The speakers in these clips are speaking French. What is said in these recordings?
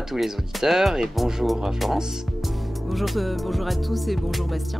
bonjour à tous les auditeurs et bonjour euh, Florence. Bonjour, euh, bonjour à tous et bonjour Bastien.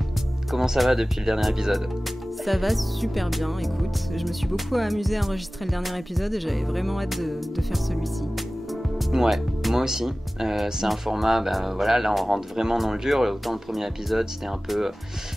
Comment ça va depuis le dernier épisode? Ça va super bien, écoute. Je me suis beaucoup amusé à enregistrer le dernier épisode et j'avais vraiment hâte de, faire celui-ci. Ouais, moi aussi. Euh, c'est un format, ben voilà, là on rentre vraiment dans le dur. Autant le premier épisode c'était un peu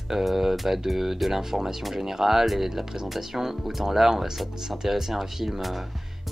bah, de, l'information générale et de la présentation. Autant là on va s'intéresser à un film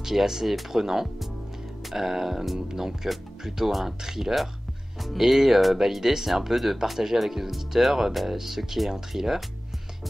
qui est assez prenant, donc plutôt un thriller. Mm. Et euh, bah, l'idée, c'est un peu de partager avec les auditeurs euh, bah, ce qu'est un thriller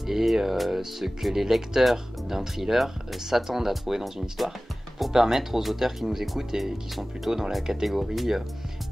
et ce que les lecteurs d'un thriller s'attendent à trouver dans une histoire pour permettre aux auteurs qui nous écoutent et qui sont plutôt dans la catégorie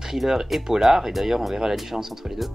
thriller et polar, et d'ailleurs on verra la différence entre les deux,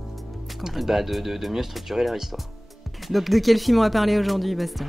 bah, de, de, mieux structurer leur histoire. Donc de quel film on va parler aujourd'hui, Bastien?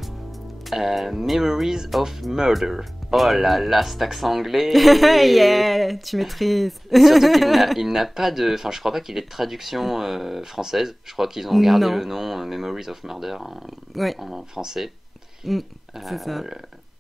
Memories of Murder. Oh là là, cet accent anglais. yeah, tu maîtrises. Surtout qu'il n'a pas de. Enfin, je crois pas qu'il ait de traduction euh, française. Je crois qu'ils ont gardé le nom euh, Memories of Murder en, français. Mm, c'est ça. Euh,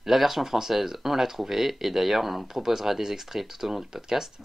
la version française, on l'a trouvée. Et d'ailleurs, on en proposera des extraits tout au long du podcast.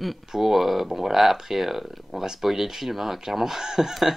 Mm. Pour euh, bon voilà après euh, on va spoiler le film hein, clairement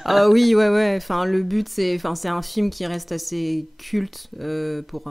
ah oui ouais ouais enfin le but c'est enfin c'est un film qui reste assez culte euh, pour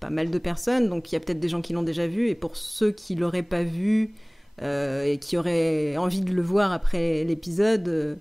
pas mal de personnes donc il y a peut-être des gens qui l'ont déjà vu et pour ceux qui l'auraient pas vu et qui auraient envie de le voir après l'épisode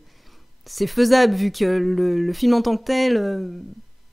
c'est faisable vu que le, le, film en tant que tel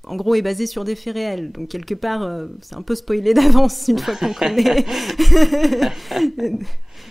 en gros, est basé sur des faits réels. Donc, quelque part, c'est un peu spoilé d'avance une fois qu'on connaît.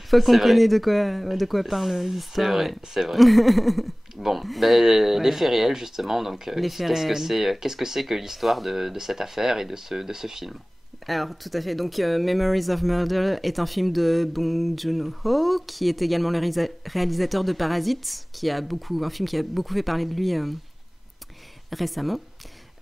fois qu'on connaît de quoi, de quoi parle l'histoire. C'est vrai, c'est vrai. bon, ben, les faits réels, justement, donc euh, qu'est-ce que c'est qu'est-ce que c'est que l'histoire de, de, cette affaire et de ce, de ce film? Alors, tout à fait. Donc, euh, Memories of Murder est un film de Bong Joon-ho, qui est également le réalisateur de Parasite, qui a beaucoup, un film qui a beaucoup fait parler de lui euh, récemment.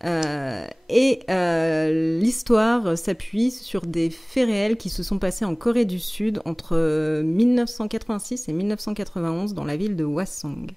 Euh, et euh, l'histoire s'appuie sur des faits réels qui se sont passés en Corée du Sud entre 1986 et 1991 dans la ville de Hwasong.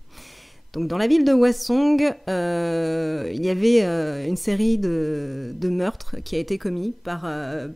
Donc dans la ville de Hwasong, euh, il y avait une série de, meurtres qui a été commis par,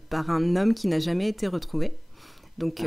par un homme qui n'a jamais été retrouvé. Donc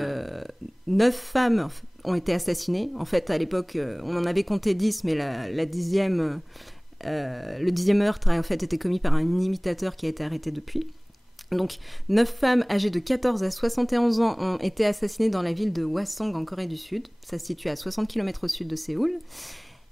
neuf femmes ont été assassinées. En fait, à l'époque, on en avait compté dix, mais la, la dixième euh, le dixième meurtre a en fait été commis par un imitateur qui a été arrêté depuis. Donc, neuf femmes âgées de 14 à 71 ans ont été assassinées dans la ville de Hwasong en Corée du Sud. Ça se situe à 60 km au sud de Séoul.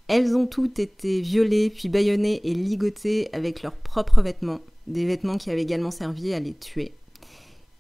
Elles ont toutes été violées, puis bâillonnées et ligotées avec leurs propres vêtements, des vêtements qui avaient également servi à les tuer.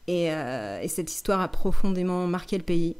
Et, euh, et cette histoire a profondément marqué le pays.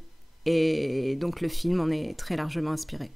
Et donc le film en est très largement inspiré.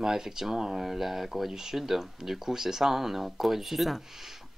Ouais, effectivement, euh, la Corée du Sud, du coup, c'est ça, hein, on est en Corée du Sud. Ça.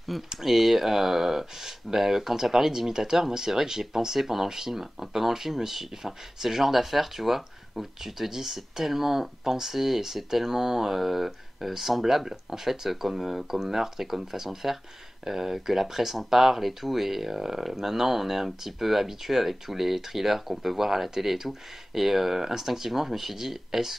Mm. Et euh, bah, quand tu as parlé d'imitateur, moi, c'est vrai que j'ai pensé pendant le film. Pendant le film, je suis... enfin, c'est le genre d'affaire, tu vois, où tu te dis c'est tellement pensé et c'est tellement euh, semblable, en fait, comme, comme meurtre et comme façon de faire, euh, que la presse en parle et tout. Et euh, maintenant, on est un petit peu habitué avec tous les thrillers qu'on peut voir à la télé et tout. Et euh, instinctivement, je me suis dit, est-ce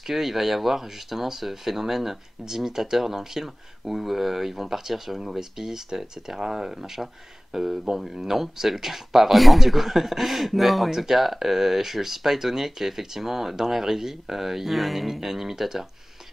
qu'il va y avoir justement ce phénomène d'imitateur dans le film où ils vont partir sur une mauvaise piste, etc. machin? bon, non, c'est le cas, pas vraiment du coup. Mais en tout cas, je ne suis pas étonné qu'effectivement, dans la vraie vie, il y ait un imitateur.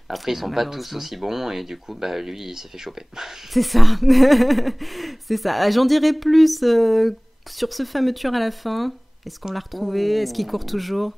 Après, ils sont pas tous aussi bons et du coup, bah, lui, il s'est fait choper. C'est ça. c'est ça. Ah, j'en dirais plus euh, sur ce fameux tueur à la fin. Est-ce qu'on l'a retrouvé? Est-ce qu'il court toujours?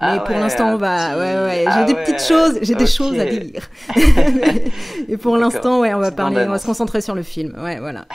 Ah mais pour l'instant, on va. Ouais, ouais. J'ai ah des petites choses, j'ai des choses à dire. et pour l'instant, ouais, on va parler, on va se concentrer sur le film. Ouais, voilà.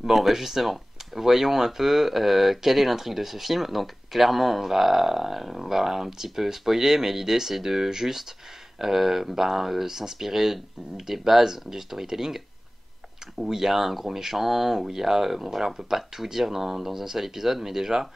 bon, bah justement, voyons un peu euh, quelle est l'intrigue de ce film. Donc, clairement, on va, on va un petit peu spoiler, mais l'idée, c'est de juste ben, euh, s'inspirer des bases du storytelling où il y a un gros méchant, où il y a, euh, bon voilà, on peut pas tout dire dans, dans, un seul épisode, mais déjà,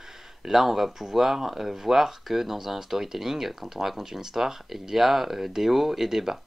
là on va pouvoir voir que dans un storytelling, quand on raconte une histoire, il y a des hauts et des bas.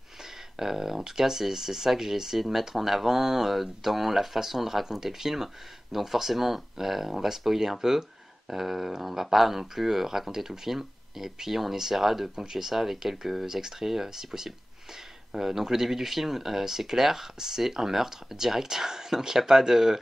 en tout cas, c'est ça que j'ai essayé de mettre en avant dans la façon de raconter le film. Donc forcément, on va spoiler un peu, on va pas non plus raconter tout le film. Et puis on essaiera de ponctuer ça avec quelques extraits euh, si possible. Euh, donc le début du film, euh, c'est clair, c'est un meurtre direct. donc il n'y a pas de,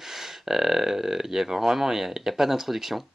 il y a vraiment, il n'y a, pas d'introduction.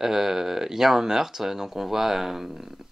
il y a un meurtre, donc on voit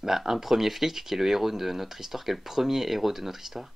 bah, un premier flic qui est le héros de notre histoire, qui est le premier héros de notre histoire.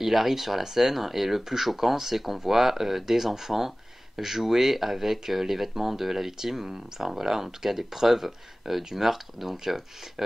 il arrive sur la scène et le plus choquant, c'est qu'on voit des enfants jouer avec euh, les vêtements de la victime, enfin voilà, en tout cas des preuves euh, du meurtre. Donc euh,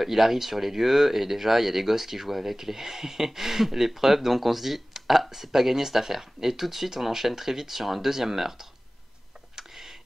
il arrive sur les lieux et déjà il y a des gosses qui jouent avec les, les preuves, donc on se dit ah c'est pas gagné cette affaire. Et tout de suite on enchaîne très vite sur un deuxième meurtre.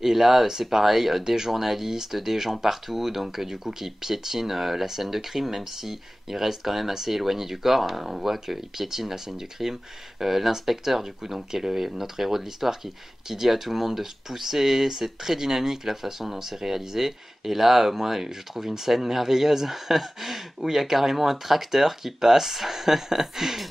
Et là, c'est pareil, des journalistes, des gens partout, donc du coup qui piétinent la scène de crime, même si il reste quand même assez éloigné du corps. Hein. On voit qu'il piétine la scène du crime. Euh, l'inspecteur, du coup, donc, qui est notre héros de l'histoire, qui, qui dit à tout le monde de se pousser. C'est très dynamique la façon dont c'est réalisé. Et là, euh, moi, je trouve une scène merveilleuse où il y a carrément un tracteur qui passe.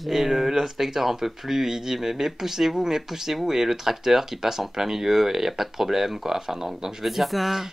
et l'inspecteur en peut plus. Il dit mais, mais poussez-vous, mais poussez-vous. Et le tracteur qui passe en plein milieu, il n'y a pas de problème, quoi. Enfin, donc, donc je veux dire,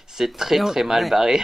c'est très très mal barré.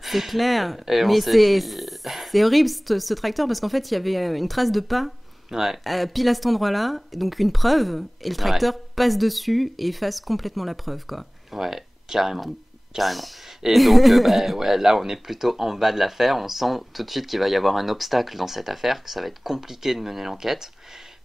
c'est clair. mais c'est horrible ce, tracteur parce qu'en fait, il y avait euh, une trace de pas euh, pile à cet endroit-là, donc une preuve, et le tracteur passe dessus et efface complètement la preuve, quoi. Ouais, carrément, carrément. Et donc, euh, bah, ouais, là, on est plutôt en bas de l'affaire. On sent tout de suite qu'il va y avoir un obstacle dans cette affaire, que ça va être compliqué de mener l'enquête.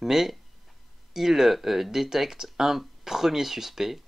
Mais il détecte un premier suspect.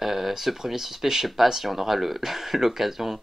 ce premier suspect, je sais pas si on aura l'occasion euh,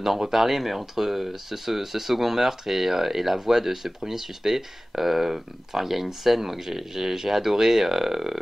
d'en reparler, mais entre ce, second meurtre euh, et, la voix de ce premier suspect, euh, il y a une scène que j'ai adoré,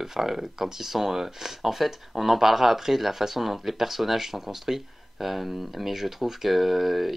enfin quand ils sont, en fait, on en parlera après de la façon dont les personnages sont construits. Mais je trouve que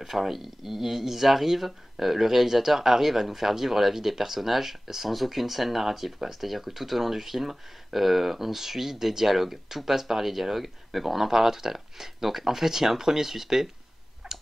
enfin, ils, arrivent, le réalisateur arrive à nous faire vivre la vie des personnages sans aucune scène narrative. C'est-à-dire que tout au long du film, euh, on suit des dialogues. Tout passe par les dialogues, mais bon, on en parlera tout à l'heure. Donc en fait, il y a un premier suspect.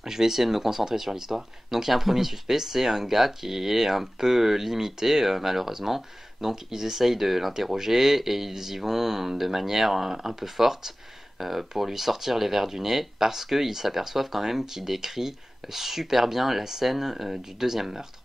Je vais essayer de me concentrer sur l'histoire. Donc il y a un premier suspect, c'est un gars qui est un peu limité, euh, malheureusement. Donc ils essayent de l'interroger et ils y vont de manière un, peu forte euh, pour lui sortir les verres du nez parce qu'ils s'aperçoivent quand même qu'il décrit super bien la scène du deuxième meurtre.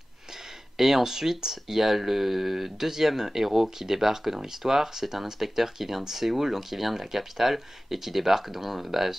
Et ensuite, il y a le deuxième héros qui débarque dans l'histoire. C'est un inspecteur qui vient de Séoul, donc qui vient de la capitale, et qui débarque dans bah,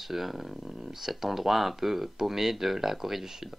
cet endroit un peu paumé de la Corée du Sud.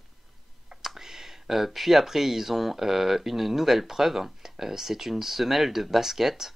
Euh, puis après, ils ont euh, une nouvelle preuve. Euh, c'est une semelle de basket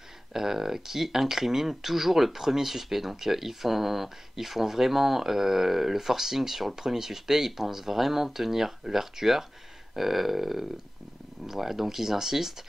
qui incrimine toujours le premier suspect. Donc ils, font, ils font vraiment le forcing sur le premier suspect. Ils pensent vraiment tenir leur tueur. Voilà, donc ils insistent.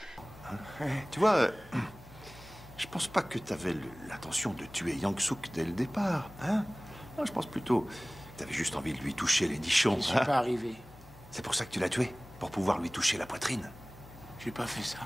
Tu vois, je pense pas que tu avais l'intention de tuer Yang Suk dès le départ, hein? Non, Je pense plutôt que tu avais juste envie de lui toucher les nichons. Je suis hein? pas arrivé. C'est pour ça que tu l'as tué Pour pouvoir lui toucher la poitrine J'ai pas fait ça.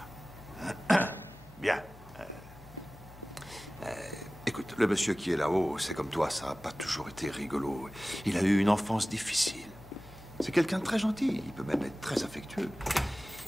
Bien. Euh, écoute, le monsieur qui est là-haut, c'est comme toi, ça n'a pas toujours été rigolo. Il a eu une enfance difficile. C'est quelqu'un de très gentil, il peut même être très affectueux.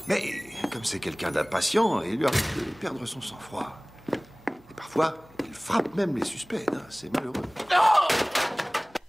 Mais comme c'est quelqu'un d'impatient, il lui arrive de perdre son sang-froid. Et parfois, il frappe même les suspects. Hein, c'est malheureux.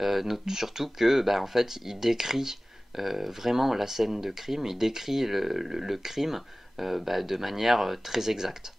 Euh, surtout que, bah, en fait, il décrit euh, vraiment la scène de crime, il décrit le, crime bah, de manière très exacte.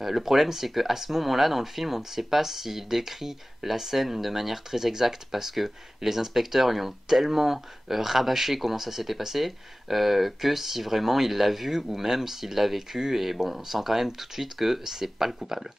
Euh, le problème, c'est qu'à ce moment-là, dans le film, on ne sait pas s'il décrit la scène de manière très exacte parce que les inspecteurs lui ont tellement euh, rabâché comment ça s'était passé euh, que si vraiment il l'a vu ou même s'il l'a vécu. Et bon, on sent quand même tout de suite que c'est pas le coupable.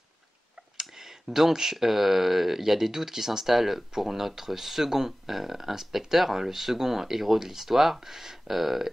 Donc, il y a des doutes qui s'installent pour notre second inspecteur, hein, le second héros de l'histoire,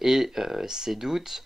et ces doutes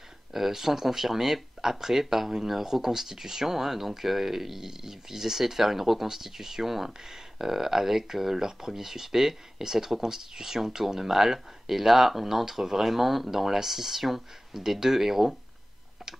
sont confirmés après par une reconstitution. Hein, donc euh, ils, ils, essayent de faire une reconstitution euh, avec euh, leur premier suspect et cette reconstitution tourne mal. Et là on entre vraiment dans la scission des deux héros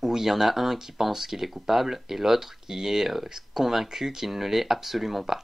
où il y en a un qui pense qu'il est coupable et l'autre qui est convaincu qu'il ne l'est absolument pas.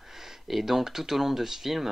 Et donc tout au long de ce film,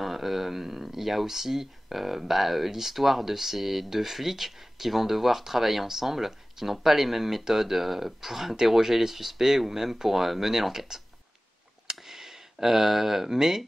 il y a aussi bah, l'histoire de ces deux flics qui vont devoir travailler ensemble qui n'ont pas les mêmes méthodes euh, pour interroger les suspects ou même pour euh, mener l'enquête. Euh, mais,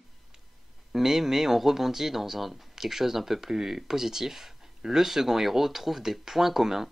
mais, mais on rebondit dans quelque chose d'un peu plus positif. Le second héros trouve des points communs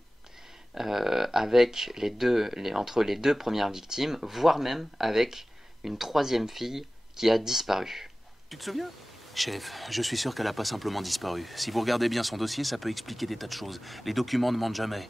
avec les deux, entre les deux premières victimes, voire même avec une troisième fille qui a disparu. Tu te souviens? Chef, je suis sûr qu'elle n'a pas simplement disparu. Si vous regardez bien son dossier, ça peut expliquer des tas de choses. Les documents ne mentent jamais.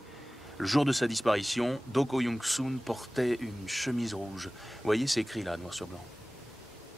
Le jour de sa disparition, Doko Young-soon portait une chemise rouge. Vous voyez, c'est écrit là, noir sur blanc.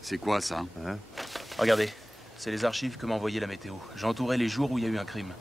C'est quoi ça? Hein? Regardez, c'est les archives que m'a envoyé la météo. J'ai entouré les jours où il y a eu un crime.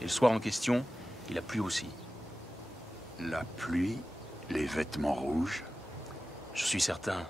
Et le soir en question, il a plu aussi. La pluie, les vêtements rouges? Je suis certain.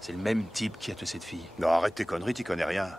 C'est le même type qui a tué cette fille. Non, arrête tes conneries, t'y connais rien.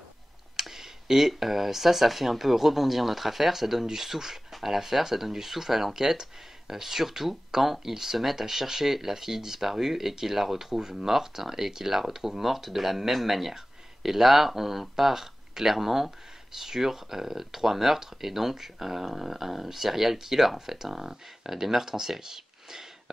Et euh, ça, ça fait un peu rebondir notre affaire, ça donne du souffle à l'affaire, ça donne du souffle à l'enquête, euh, surtout quand ils se mettent à chercher la fille disparue et qu'ils la retrouvent morte, hein, et qu'ils la retrouvent morte de la même manière. Et là, on part clairement sur euh, trois meurtres, et donc euh, un serial killer en fait, un- euh, des meurtres en série.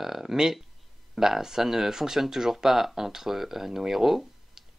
Euh, mais bah, ça ne fonctionne toujours pas entre euh, nos héros,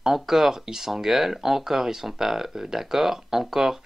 encore ils s'engueulent, encore ils sont pas euh, d'accord, encore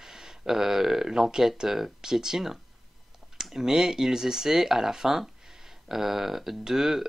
euh, l'enquête piétine, mais ils essaient à la fin de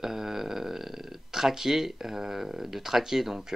traquer, de traquer donc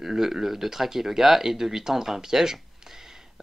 le, de traquer le gars et de lui tendre un piège.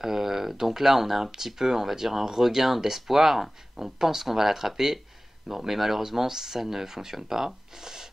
Donc là, on a un petit peu, on va dire, un regain d'espoir. On pense qu'on va l'attraper, bon, mais malheureusement, ça ne fonctionne pas.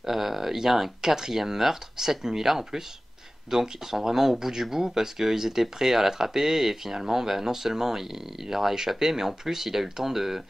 Euh, Il y a un quatrième meurtre cette nuit-là en plus. Donc ils sont vraiment au bout du bout parce qu'ils étaient prêts à l'attraper et finalement ben, non seulement il, leur a échappé mais en plus il a eu le temps de,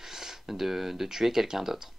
de, tuer quelqu'un d'autre.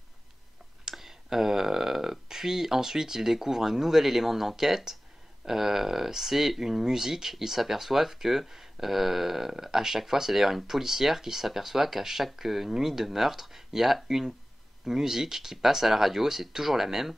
Euh, puis ensuite ils découvrent un nouvel élément de l'enquête, euh, c'est une musique. Ils s'aperçoivent que à chaque fois, c'est d'ailleurs une policière qui s'aperçoit qu'à chaque nuit de meurtre, il y a une musique qui passe à la radio, c'est toujours la même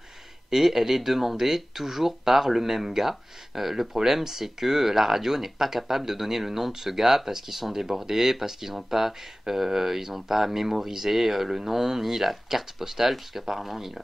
et elle est demandée toujours par le même gars. Euh, le problème, c'est que la radio n'est pas capable de donner le nom de ce gars parce qu'ils sont débordés, parce qu'ils n'ont pas, euh, pas mémorisé euh, le nom ni la carte postale, puisqu'apparemment ils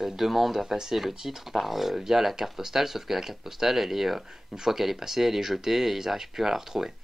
euh, demandent à passer le titre par, via la carte postale, sauf que la carte postale, elle est, une fois qu'elle est passée, elle est jetée et ils n'arrivent plus à la retrouver.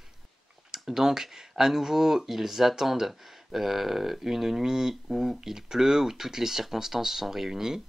Donc, à nouveau, ils attendent une nuit où il pleut, où toutes les circonstances sont réunies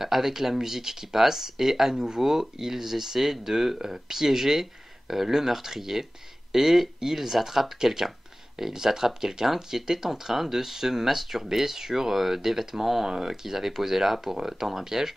euh, avec la musique qui passe, et à nouveau, ils essaient de euh, piéger euh, le meurtrier, et ils attrapent quelqu'un. Ils attrapent quelqu'un qui était en train de se masturber sur euh, des vêtements euh, qu'ils avaient posés là pour euh, tendre un piège.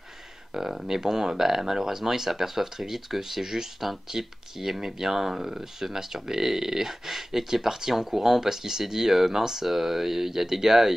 Euh, mais bon, euh, bah, malheureusement, ils s'aperçoivent très vite que c'est juste un type qui aimait bien euh, se masturber et, et qui est parti en courant parce qu'il s'est dit euh, mince, euh, il y a des gars,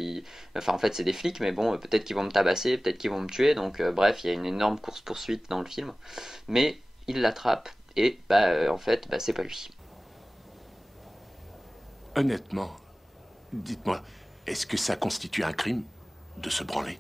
enfin en fait c'est des flics, mais bon, peut-être qu'ils vont me tabasser, peut-être qu'ils vont me tuer, donc euh, bref, il y a une énorme course-poursuite dans le film. Mais il l'attrape et bah, euh, en fait, bah, c'est pas lui. Honnêtement, dites-moi, est-ce que ça constitue un crime de se branler?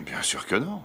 Bien sûr que non.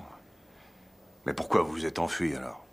Mais pourquoi vous vous êtes enfui alors?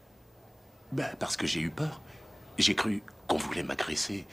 Ben, parce que j'ai eu peur. J'ai cru qu'on voulait m'agresser.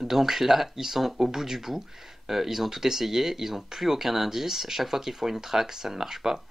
Donc là, ils sont au bout du bout. Euh, ils ont tout essayé, ils n'ont plus aucun indice. Chaque fois qu'ils font une traque, ça ne marche pas.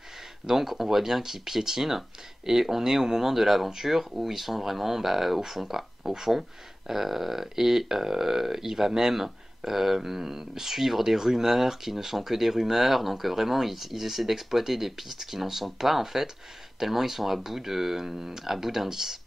Donc on voit bien qu'ils piétinent. Et on est au moment de l'aventure où ils sont vraiment bah, au fond, quoi. Au fond. Euh, et euh, il va même euh, suivre des rumeurs qui ne sont que des rumeurs. Donc euh, vraiment, ils, essaient d'exploiter des pistes qui n'en sont pas en fait, tellement ils sont à bout de, bout d'indices.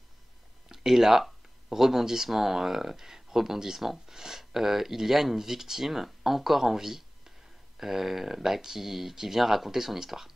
Et là, rebondissement, euh, rebondissement, il y a une victime encore en vie bah, qui, vient raconter son histoire.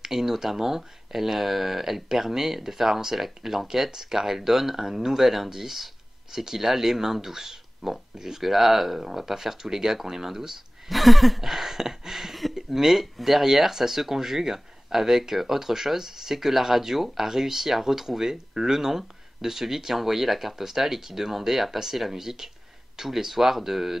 Et notamment, elle, permet de faire avancer l'enquête car elle donne un nouvel indice, c'est qu'il a les mains douces. Bon, jusque-là, euh, on va pas faire tous les gars qui ont les mains douces. Mais derrière, ça se conjugue avec euh, autre chose, c'est que la radio a réussi à retrouver le nom de celui qui a envoyé la carte postale et qui demandait à passer la musique tous les soirs de,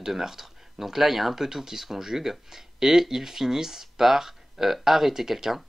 de meurtre. Donc là, il y a un peu tout qui se conjugue, et ils finissent par euh, arrêter quelqu'un,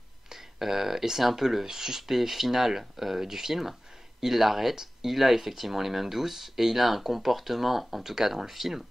euh, et c'est un peu le suspect final euh, du film. Il l'arrête, il a effectivement les mains douces, et il a un comportement, en tout cas dans le film,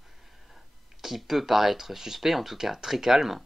qui peut paraître suspect, en tout cas très calme.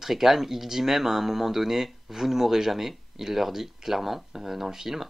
Très calme, il dit même à un moment donné, vous ne mourrez jamais, il leur dit clairement euh, dans le film.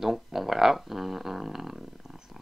Donc bon voilà, on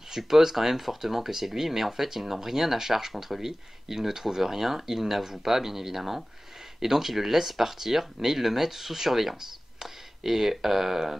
suppose quand même fortement que c'est lui, mais en fait ils n'ont rien à charge contre lui, ils ne trouvent rien, ils n'avouent pas bien évidemment, et donc ils le laissent partir, mais ils le mettent sous surveillance. Et euh,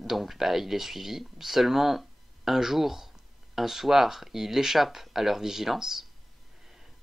donc bah, il est suivi, seulement un jour, un soir, il échappe à leur vigilance.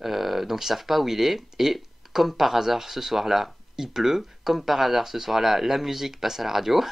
donc ils savent pas où il est. Et comme par hasard, ce soir-là, il pleut. Comme par hasard, ce soir-là, la musique passe à la radio.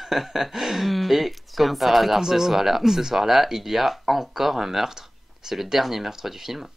Hmm. et comme par hasard, ce soir-là, ce soir-là, il y a encore un meurtre. C'est le dernier meurtre du film.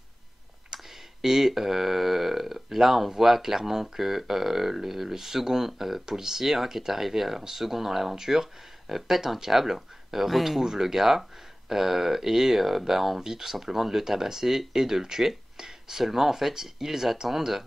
Et euh, là, on voit clairement que euh, le, second euh, policier, hein, qui est arrivé en second dans l'aventure, pète un câble, retrouve le gars et bah, a envie tout simplement de le tabasser et de le tuer. Seulement, en fait, ils attendent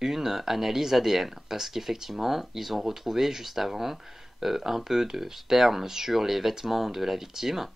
une analyse ADN parce qu'effectivement, ils ont retrouvé juste avant un peu de sperme sur les vêtements de la victime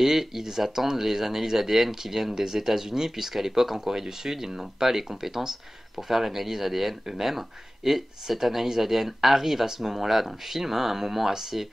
et ils attendent les analyses ADN qui viennent des États-Unis, puisqu'à l'époque en Corée du Sud, ils n'ont pas les compétences pour faire l'analyse ADN eux-mêmes. Et cette analyse ADN arrive à ce moment-là dans le film, hein, un moment assez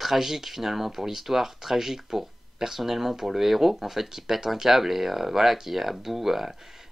tragique finalement pour l'histoire, tragique pour personnellement pour le héros, en fait, qui pète un câble et euh, voilà, qui est à bout,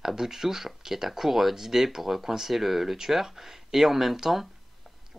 à, bout de souffle, qui est à court euh, d'idées pour euh, coincer le tueur. Et en même temps,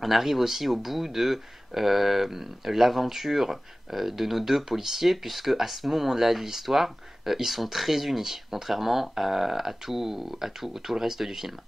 on arrive aussi au bout de euh, l'aventure euh, de nos deux policiers, puisque à ce moment-là de l'histoire, euh, ils sont très unis, contrairement à, tout, à tout, tout, le reste du film.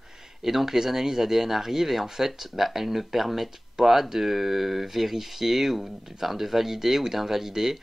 Et donc les analyses ADN arrivent et en fait, bah, elles ne permettent pas de vérifier ou de, de valider ou d'invalider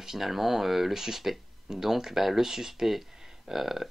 finalement le suspect. Donc bah, le suspect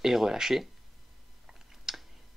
est relâché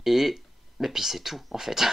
et mais puis c'est tout en fait.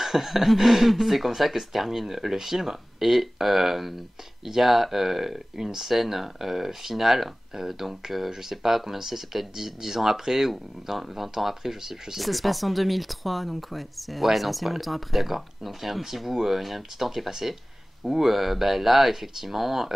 c'est comme ça que se termine le film. Et euh, il y a euh, une scène euh, finale, donc je sais pas combien c'est, c'est peut-être 10, ans après ou 20, ans après, je sais, je sais Ça se passe en 2003, donc ouais, c'est ouais, assez longtemps après. D'accord, donc il y a un mm. petit bout, il y a un petit temps qui est passé, où bah, là, effectivement,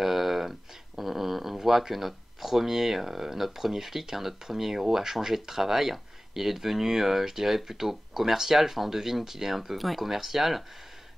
on, voit que notre premier, notre premier flic, hein, notre premier héros a changé de travail il est devenu, euh, je dirais, plutôt commercial. Enfin, on devine qu'il est un peu commercial.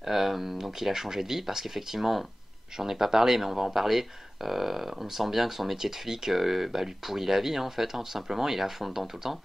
Euh, donc il a changé de vie parce qu'effectivement, j'en ai pas parlé, mais on va en parler. Euh, on sent bien que son métier de flic bah, lui pourrit la vie, hein, en fait, hein, tout simplement. Il est à fond dedans tout le temps.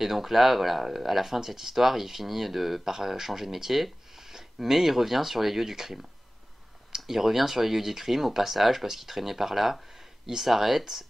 Et donc là, voilà, à la fin de cette histoire, il finit par changer de métier, mais il revient sur les lieux du crime. Il revient sur les lieux du crime au passage parce qu'il traînait par là. Il s'arrête,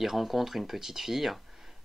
il rencontre une petite fille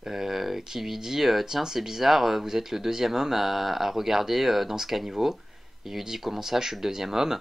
euh, qui lui dit euh, Tiens, c'est bizarre, euh, vous êtes le deuxième homme à, regarder dans ce caniveau. Il lui dit Comment ça, je suis le deuxième homme?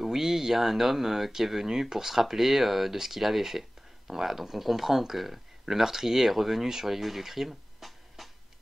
Oui, il y a un homme qui est venu pour se rappeler de ce qu'il avait fait. Donc, voilà, donc on comprend que le meurtrier est revenu sur les lieux du crime.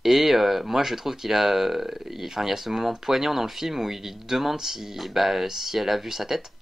Et moi, je trouve qu'il a, enfin, il y a ce moment poignant dans le film où il lui demande si, bah, si elle a vu sa tête.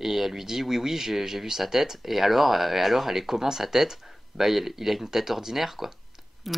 Et elle lui dit oui, oui, j'ai vu sa tête. Et alors, alors, elle est comment sa tête? Bah, il, a une tête ordinaire, quoi.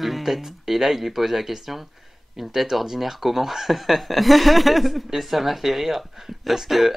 Une tête. Et là, il lui pose la question une tête ordinaire comment et, ça m'a fait rire parce que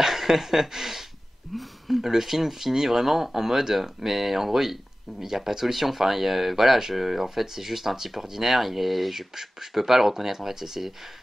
le film finit vraiment en mode mais en gros il n'y a pas de solution. Enfin voilà je, en fait c'est juste un type ordinaire il est je, je, peux pas le reconnaître en fait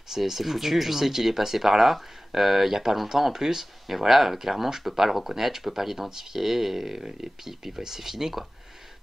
c'est foutu je sais qu'il est passé par là euh, il n'y a pas longtemps en plus mais voilà clairement je peux pas le reconnaître je peux pas l'identifier et, puis, puis c'est fini quoi.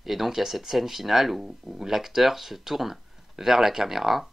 Et donc il y a cette scène finale où, l'acteur se tourne vers la caméra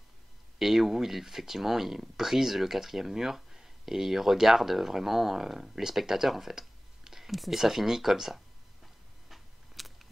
et où il, effectivement il brise le quatrième mur et il regarde vraiment euh, les spectateurs en fait. Et ça. finit comme ça.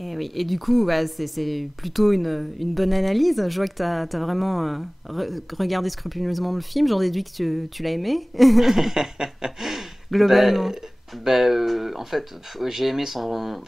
Et, oui. et du coup, bah, c'est plutôt une, une, bonne analyse. Je vois que tu as, vraiment euh, regardé scrupuleusement le film. J'en déduis que tu, tu l'as aimé. Globalement. Bah, bah euh, en fait, j'ai aimé son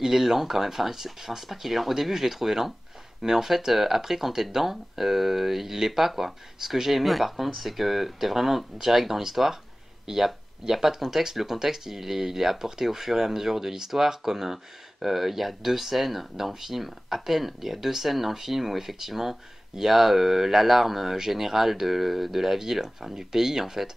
il est lent quand même. Enfin, c'est pas qu'il est lent. Au début, je l'ai trouvé lent. Mais en fait, euh, après, quand t'es dedans, euh, il l'est pas, quoi. Ce que j'ai aimé, par contre, c'est que t'es vraiment direct dans l'histoire. Il n'y a, y a pas de contexte. Le contexte, il est, il est apporté au fur et à mesure de l'histoire. Comme euh, il y a deux scènes dans le film, à peine, il y a deux scènes dans le film où, effectivement, il y a l'alarme générale de, de, la ville, enfin du pays, en fait,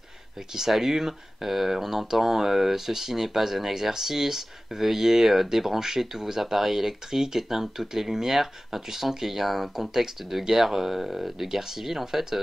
euh, qui s'allume. Euh, on entend euh, ceci n'est pas un exercice. Veuillez débrancher tous vos appareils électriques, éteindre toutes les lumières. Enfin, tu sens qu'il y a un contexte de guerre, de guerre civile en fait,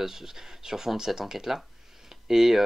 sur fond de cette enquête-là, et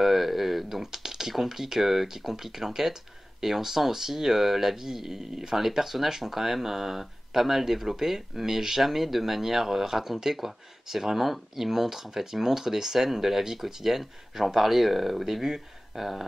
donc qui complique, qui complique l'enquête. Et on sent aussi la vie. Enfin, les personnages sont quand même pas mal développé, mais jamais de manière euh, racontée quoi. C'est vraiment, il montre en fait, il montre des scènes de la vie quotidienne. J'en parlais euh, au début. Euh,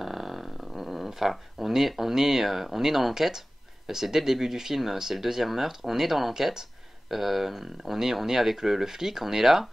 enfin, on est, on est, on est dans l'enquête, c'est dès le début du film, c'est le deuxième meurtre, on est dans l'enquête, on, est, on est avec le, flic, on est là,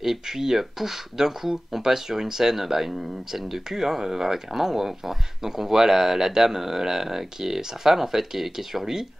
et puis, pouf, d'un coup, on passe sur une scène, bah, une, scène de cul, hein, clairement. donc on voit la, dame qui est sa femme en fait, qui est sur lui,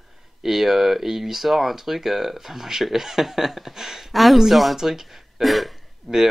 et, et, il lui sort un truc. Enfin moi je, ah, il lui sort un truc. mais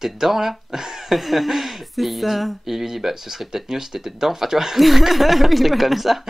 t'es dedans là? C'est ça. et il lui dit bah ce serait peut-être mieux si t'étais dedans. Enfin tu vois, un truc comme ça.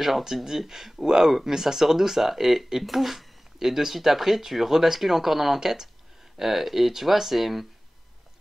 Genre tu te dis waouh, mais ça sort d'où ça? Et, et pouf. Et de suite après, tu rebascules encore dans l'enquête euh, et tu vois, c'est,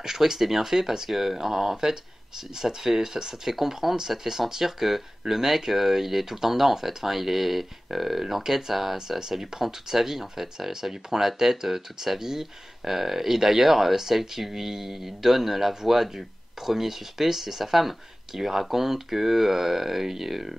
je trouvais que c'était bien fait parce que en, fait, ça te fait ça, te fait comprendre ça te fait sentir que le mec euh, il est tout le temps dedans en fait. Enfin il est euh, l'enquête ça, ça, lui prend toute sa vie en fait. Ça, lui prend la tête toute sa vie. Et d'ailleurs celle qui lui donne la voix du premier suspect c'est sa femme qui lui raconte que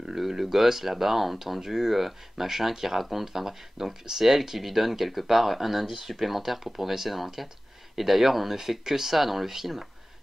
le, gosse là-bas a entendu machin qui raconte enfin donc c'est elle qui lui donne quelque part un indice supplémentaire pour progresser dans l'enquête. Et d'ailleurs on ne fait que ça dans le film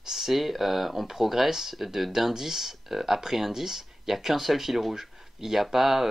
c'est euh, on progresse d'indice euh, après indice. Il n'y a qu'un seul fil rouge. Il n'y a pas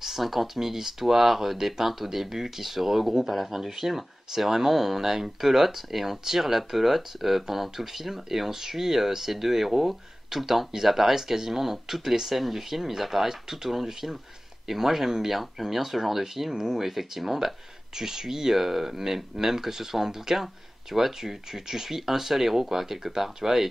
50 euh, 000 histoires dépeintes au début qui se regroupent à la fin du film. C'est vraiment, on a une pelote et on tire la pelote pendant tout le film et on suit ces deux héros tout le temps. Ils apparaissent quasiment dans toutes les scènes du film, ils apparaissent tout au long du film. Et moi j'aime bien, j'aime bien ce genre de film où effectivement bah, tu suis, même que ce soit en bouquin, tu vois, tu, tu, tu, suis un seul héros, quoi, quelque part, tu vois, et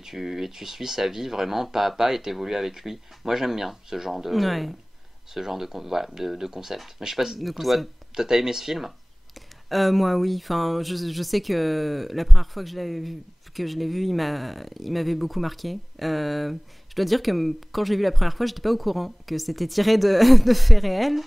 tu, et tu suis sa vie vraiment pas à pas et t'évolues avec lui. Moi, j'aime bien ce genre de, ce genre de, voilà, de, de, concept. Mais je sais pas si toi, t'as aimé ce film? Euh, Moi, oui. Enfin, je, je, sais que la première fois que je l'avais vu, que je l'ai vu, il m'a, il m'avait beaucoup marqué. Euh, je dois dire que quand j'ai vu la première fois, j'étais pas au courant que c'était tiré de, de faits réels.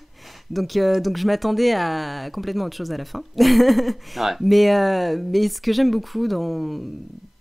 Donc, euh, donc je m'attendais à complètement autre chose à la fin. mais, euh, mais ce que j'aime beaucoup dans,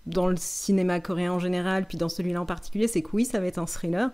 dans le cinéma coréen en général, puis dans celui-là en particulier, c'est que oui, ça va être un thriller.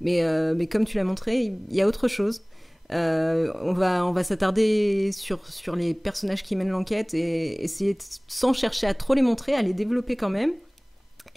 Mais, euh, mais comme tu l'as montré, il y a autre chose. on va, on va s'attarder sur, sur les personnages qui mènent l'enquête et essayer, sans chercher à trop les montrer, à les développer quand même.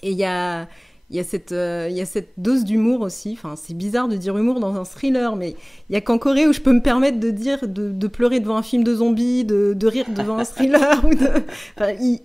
Et il y a, il y, a cette, euh, il y a cette dose d'humour aussi. Enfin, c'est bizarre de dire humour dans un thriller, mais il y a qu'en Corée où je peux me permettre de dire, de, de pleurer devant un film de zombies, de, de rire devant un thriller. ou de...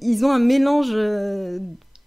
ils, ont un mélange. Euh,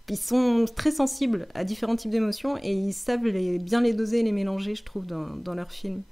ils sont très sensibles à différents types d'émotions et ils savent les, bien les doser et les mélanger, je trouve, dans, dans leurs films.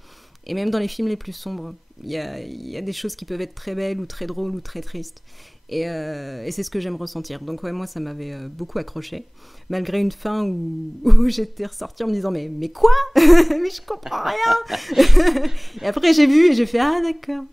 Et même dans les films les plus sombres, il y a, il y a des choses qui peuvent être très belles ou très drôles ou très tristes. Et, euh, et c'est ce que j'aime ressentir. Donc ouais, moi, ça m'avait euh, beaucoup accroché malgré une fin où, où j'étais ressortie en me disant mais, mais quoi? Mais je comprends rien Et après j'ai vu et j'ai fait ah d'accord.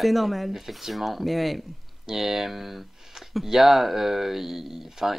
c'est normal. Effectivement. Mais ouais. Euh, il y a. Enfin.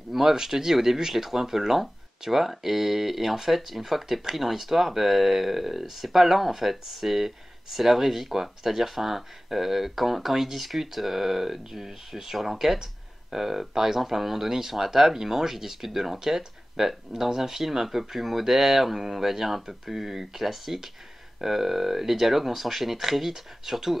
Moi, je te dis, au début, je l'ai trouvé un peu lent, tu vois? Et, et en fait, une fois que tu es pris dans l'histoire, ben, c'est pas lent en fait. C'est c'est la vraie vie quoi c'est à dire enfin euh, quand, quand ils discutent du, sur l'enquête euh, par exemple, à un moment donné, ils sont à table, ils mangent, ils discutent de l'enquête. Bah, dans un film un peu plus moderne, ou on va dire un peu plus classique, euh, les dialogues vont s'enchaîner très vite. Surtout,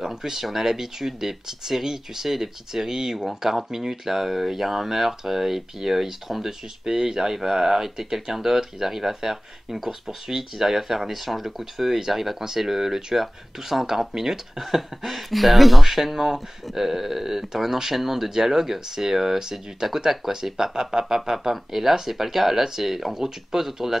en plus, si on a l'habitude des petites séries, tu sais, des petites séries où en 40 minutes, là, euh, il y a un meurtre euh, et puis ils se trompent de suspect, ils arrivent à arrêter quelqu'un d'autre, ils arrivent à faire une course-poursuite, ils arrivent à faire un échange de coups de feu, ils arrivent à coincer le, tueur. Tout ça en 40 minutes. t'as un enchaînement, t'as un enchaînement de dialogues, c'est c'est du tac au tac, quoi. C'est pa pa pa pa pa pa. Et là, c'est pas le cas. Là, c'est en gros, tu te poses autour de la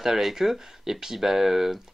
table avec eux et puis, bah,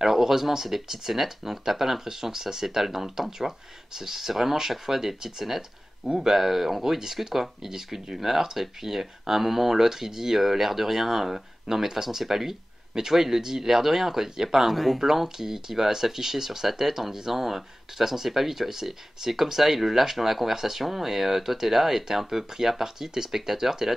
alors heureusement, c'est des petites scénettes donc t'as pas l'impression que ça s'étale dans le temps, tu vois. C'est vraiment chaque fois des petites scénettes où, bah, en gros, ils discutent quoi. Ils discutent du meurtre, et puis à un moment, l'autre il dit euh, l'air de rien, euh, non mais de toute façon, c'est pas lui. Mais tu vois, il le dit l'air de rien, quoi. Il n'y a pas un gros plan qui, qui va s'afficher sur sa tête en disant euh, de toute façon, c'est pas lui. Tu vois, c'est comme ça, il le lâche dans la conversation et euh, toi, t'es là et t'es un peu pris à partie, t'es spectateur, t'es là,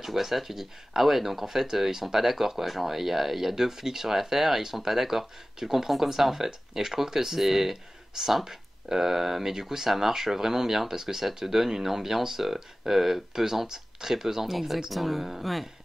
tu vois ça, tu dis ah ouais, donc en fait, euh, ils sont pas d'accord, quoi. Genre, il y a, y a, deux flics sur l'affaire et ils sont pas d'accord. Tu le comprends comme ça, en fait. Et je trouve que c'est simple. mais du coup, ça marche vraiment bien parce que ça te donne une ambiance pesante, très pesante en fait.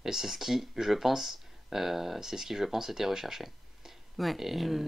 Et c'est ce qui, je pense, euh, c'est ce qui, je pense, était recherché. Ouais,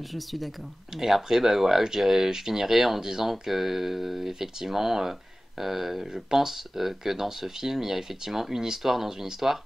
je, suis d'accord. Et après, bah, voilà, je, dirais, je finirai en disant que, effectivement, euh, euh, je pense que dans ce film, il y a effectivement une histoire dans une histoire.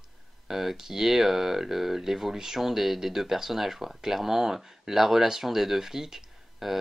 qui est l'évolution des, deux personnages. Quoi. Clairement, la relation des deux flics,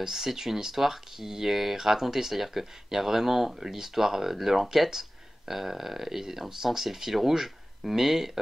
c'est une histoire qui est racontée. C'est-à-dire qu'il y a vraiment l'histoire de l'enquête, et on sent que c'est le fil rouge, mais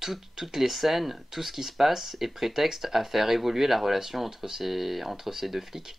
toutes les scènes, tout ce qui se passe est prétexte à faire évoluer la relation entre ces, entre ces deux flics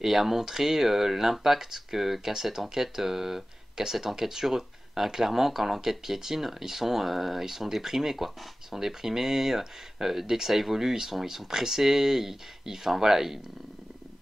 et à montrer euh, l'impact qu'a cette enquête euh, cette enquête sur eux. Hein, clairement, quand l'enquête piétine, ils sont euh, ils sont déprimés quoi. Ils sont déprimés. dès que ça évolue, ils sont ils sont pressés. Enfin voilà.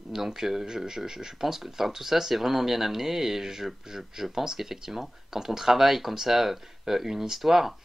donc je, je, je, pense que tout ça c'est vraiment bien amené et je, je pense qu'effectivement quand on travaille comme ça une histoire,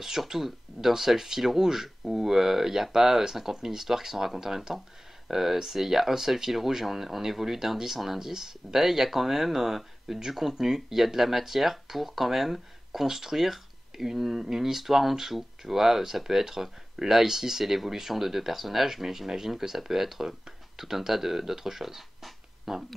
surtout d'un seul fil rouge où il n'y a pas 50 000 histoires qui sont racontées en même temps, euh, il y a un seul fil rouge et on, évolue d'indice en indice, ben, il y a quand même euh, du contenu, il y a de la matière pour quand même construire une, histoire en dessous. Tu vois, ça peut être, là ici c'est l'évolution de deux personnages, mais j'imagine que ça peut être tout un tas d'autres choses.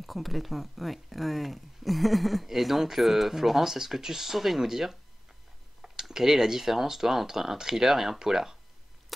Complètement, ouais. ouais. et donc, euh, Florence, est-ce que tu saurais nous dire quelle est la différence, toi, entre un thriller et un polar?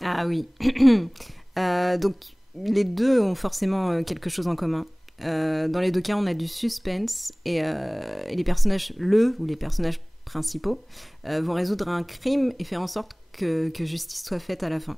Ah oui. donc, les deux ont forcément euh, quelque chose en commun. Euh, dans les deux cas, on a du suspense et, euh, les personnages, le ou les personnages principaux, vont résoudre un crime et faire en sorte que, justice soit faite à la fin.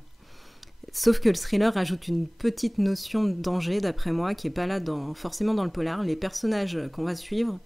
Sauf que le thriller rajoute une petite notion de danger, d'après moi, qui est pas là dans, forcément dans le polar. Les personnages qu'on va suivre,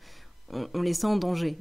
on, les sent en danger.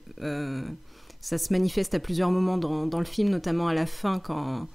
Ça se manifeste à plusieurs moments dans, dans, le film, notamment à la fin quand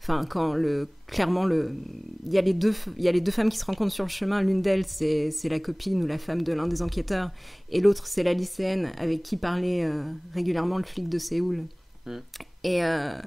Enfin, quand le, clairement, le, il, y a les deux, il y a les deux femmes qui se rencontrent sur le chemin. L'une d'elles, c'est, la copine ou la femme de l'un des enquêteurs. Et l'autre, c'est la lycéenne avec qui parlait euh, régulièrement le flic de Séoul. Mm. Et, euh,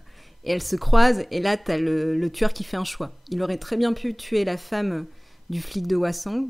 et, elles se croisent. Et là, tu as le, le, tueur qui fait un choix. Il aurait très bien pu tuer la femme du flic de Hwasong.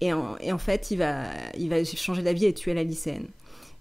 Et en, et en fait, il va, il va changer d'avis et tuer la lycéenne.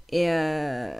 Et, euh,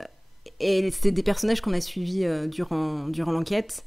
et c'est des personnages qu'on a suivis durant, durant l'enquête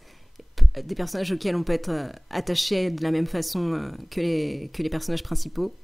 des personnages auxquels on peut être euh, attaché de la même façon euh, que les, que les personnages principaux.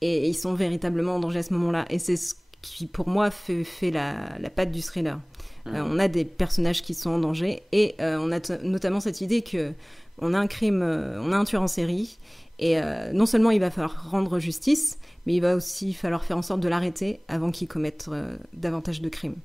Et, ils sont véritablement en danger à ce moment-là. Et c'est ce qui, pour moi, fait, fait la, la patte du thriller. Euh, mhm. on a des personnages qui sont en danger et on a notamment cette idée que on a un crime, on a un tueur en série et non seulement il va falloir rendre justice, mais il va aussi falloir faire en sorte de l'arrêter avant qu'il commette davantage de crimes.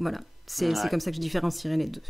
Voilà, c'est comme ça que je différencierai les deux.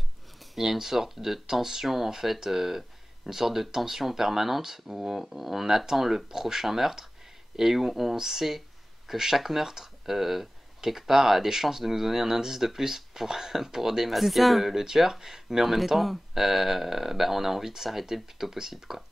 Il y a une sorte de tension en fait, euh, une sorte de tension permanente où on attend le prochain meurtre et où on sait que chaque meurtre euh, quelque part a des chances de nous donner un indice de plus pour, pour démasquer le, tueur, mais en même temps, euh, bah, on a envie de s'arrêter le plus tôt possible quoi.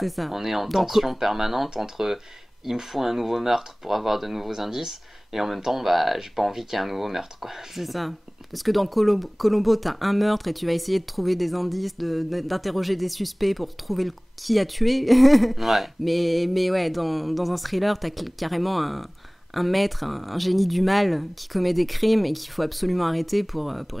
ça. On est en tension permanente entre il me faut un nouveau meurtre pour avoir de nouveaux indices et en même temps, bah, j'ai pas envie qu'il y ait un nouveau meurtre. quoi. C'est ça. Parce que dans Colombo, Colombo tu as un meurtre et tu vas essayer de trouver des indices, d'interroger des suspects pour trouver le, qui a tué. ouais. Mais, mais ouais, dans, dans un thriller, tu as carrément un, un maître, un, génie du mal qui commet des crimes et qu'il faut absolument arrêter pour, pour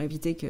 éviter que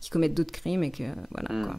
qu'il commette d'autres crimes et que voilà hmm. quoi.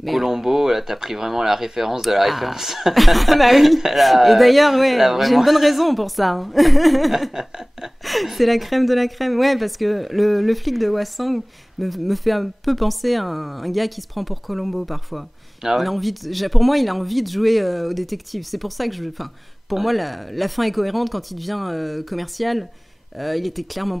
Colombo, là, t'as pris vraiment la référence de la ah. référence. bah oui. Et d'ailleurs, ouais, j'ai une bonne raison pour ça. Hein. c'est la crème de la crème. Ouais, parce que le, le flic de Wassang me, me, fait un peu penser à un, gars qui se prend pour Colombo parfois. Ah il a envie de, pour moi, il a envie de jouer euh, au détective. C'est pour ça que je. Enfin, pour moi, la, la, fin est cohérente quand il devient euh, commercial. Euh, il était clairement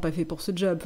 pas fait pour ce job.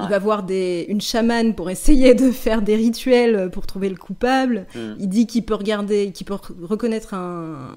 Il va voir des, une chamane pour essayer de faire des rituels pour trouver le coupable. Mm. Il dit qu'il peut regarder, qu'il peut reconnaître un,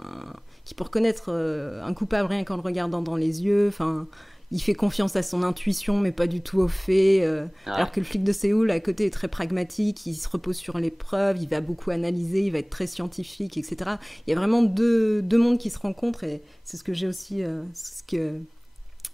qu'il peut reconnaître euh, un coupable rien qu'en le regardant dans les yeux. Enfin, il fait confiance à son intuition, mais pas du tout au fait. Euh, alors que le flic de Séoul, à côté, est très pragmatique. Il se repose sur les preuves. Il va beaucoup analyser. Il va être très scientifique, etc. Il y a vraiment deux, deux mondes qui se rencontrent et c'est ce que j'ai aussi, ce que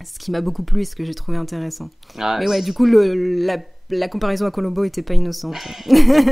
ce qui m'a beaucoup plu et ce que j'ai trouvé intéressant. Ah, mais ouais, du coup, le, la, la, comparaison à Colombo était pas innocente.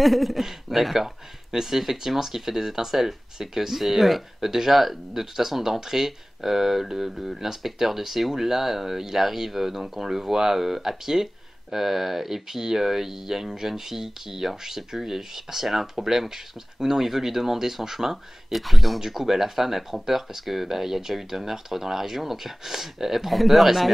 D'accord. Mais c'est effectivement ce qui fait des étincelles. C'est que c'est euh, déjà, de toute façon, d'entrée, euh, l'inspecteur de Séoul, là, euh, il arrive, donc on le voit à pied. Euh, et puis euh, il y a une jeune fille qui, alors je sais plus, je sais pas si elle a un problème ou quelque chose comme ça. Ou non, il veut lui demander son chemin. Et puis donc du coup, bah, la femme, elle prend peur parce que bah, il y a déjà eu deux meurtres dans la région, donc elle prend peur, elle se met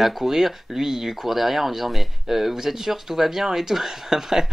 à courir. Lui, il lui court derrière en disant mais euh, vous êtes sûr, tout va bien et tout? Bref,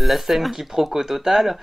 la, scène qui proco total.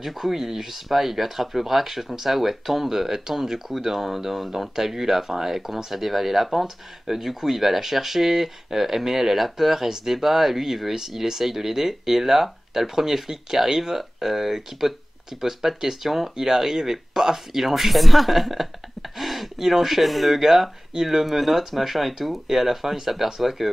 Du coup, il, je sais pas, il lui attrape le bras, quelque chose comme ça, où elle tombe, elle tombe du coup dans, dans, dans le talus là. Enfin, elle commence à dévaler la pente. du coup, il va la chercher. mais elle, elle a peur, elle se débat, et lui il, veut, il essaye de l'aider, et là, t'as le premier flic qui arrive, euh, qui, qui pose pas de questions, il arrive et paf, il enchaîne. il enchaîne le gars, il le menote, machin et tout, et à la fin il s'aperçoit que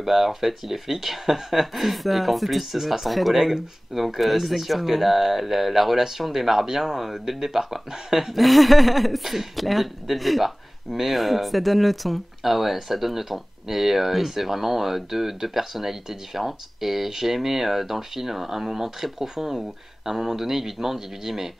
bah en fait il est flic et qu'en plus ce sera son collègue. Donc euh, c'est sûr que la, la, relation démarre bien euh, dès le départ quoi. c'est clair. Dès, le départ. Mais ça donne le ton. Ah ouais, ça donne le ton. Et, euh, mm. c'est vraiment euh, deux, deux, personnalités différentes. Et j'ai aimé euh, dans le film un moment très profond où, à un moment donné, il lui demande, il lui dit, mais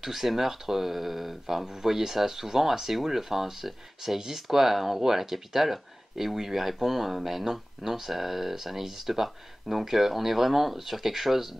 tous ces meurtres, vous voyez ça souvent à Séoul, enfin, ça existe quoi, en gros, à la capitale? Et où il lui répond, ben non, non, ça, ça n'existe pas. Donc on est vraiment sur quelque chose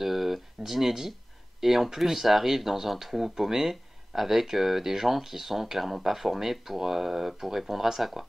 d'inédit. Et en plus, ça arrive dans un trou paumé avec des gens qui sont clairement pas formés pour, pour répondre à ça, quoi.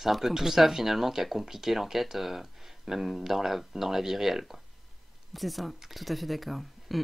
C'est un peu tout ça finalement qui a compliqué l'enquête, euh, même dans la, dans la vie réelle. quoi. C'est ça, tout à fait d'accord. Mm.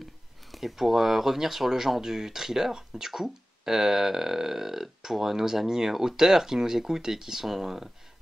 Et pour euh, revenir sur le genre du thriller, du coup, euh, pour nos amis auteurs qui nous écoutent et qui sont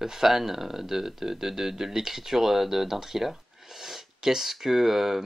fans de, de, de, de l'écriture d'un thriller, qu'est-ce que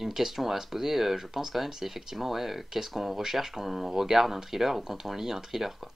une question à se poser, je pense quand même, c'est effectivement ouais, qu'est-ce qu'on recherche quand on regarde un thriller ou quand on lit un thriller, quoi.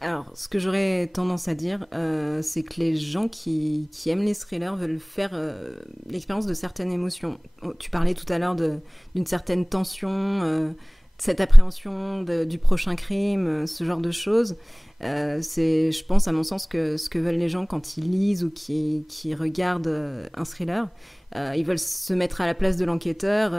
Alors, ce que j'aurais tendance à dire, euh, c'est que les gens qui, aiment les thrillers veulent faire euh, l'expérience de certaines émotions. Oh, tu parlais tout à l'heure d'une certaine tension, euh, cette appréhension du prochain crime, ce genre de choses. c'est, je pense, à mon sens, que ce que veulent les gens quand ils lisent ou qui, qui regardent un thriller. ils veulent se mettre à la place de l'enquêteur,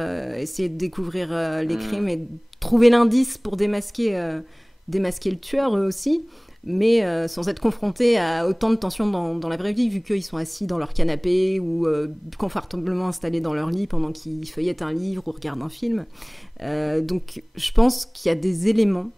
essayer de découvrir les mmh. crimes et trouver l'indice pour démasquer démasquer le tueur eux aussi, mais euh, sans être confrontés à autant de tensions dans, la vraie vie, vu qu'ils sont assis dans leur canapé ou euh, confortablement installés dans leur lit pendant qu'ils feuillettent un livre ou regardent un film. Euh, donc je pense qu'il y a des éléments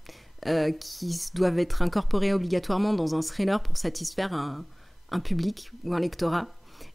qui doivent être incorporés obligatoirement dans un thriller pour satisfaire un, public ou un lectorat.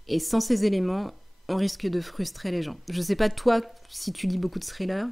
Et sans ces éléments, on risque de frustrer les gens. Je sais pas, toi, si tu lis beaucoup de thrillers,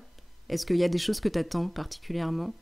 est-ce qu'il y a des choses que tu attends particulièrement?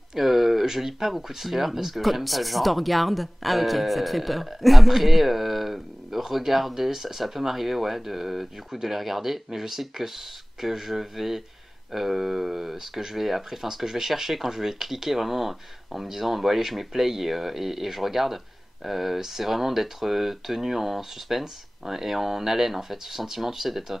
Euh, je lis pas beaucoup de thrillers parce que j'aime pas le genre. Si t'en regardes, ah ok, ça te fait peur. Euh, après, euh, regarder, ça, peut m'arriver, ouais, de, du coup de les regarder, mais je sais que ce que je vais, ce que je vais après, enfin ce que je vais chercher quand je vais cliquer vraiment en me disant bon allez je mets play et, et, je regarde, c'est vraiment d'être tenu en suspense et en haleine en fait, ce sentiment tu sais d'être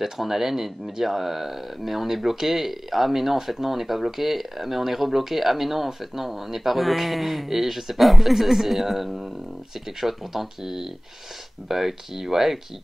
d'être en haleine et de me dire euh, mais on est bloqué. Ah mais non en fait non on n'est pas bloqué. Ah, mais on est rebloqué. Ah mais non en fait non on n'est pas rebloqué. Et je sais pas en fait c'est euh, c'est quelque chose pourtant qui bah, qui ouais qui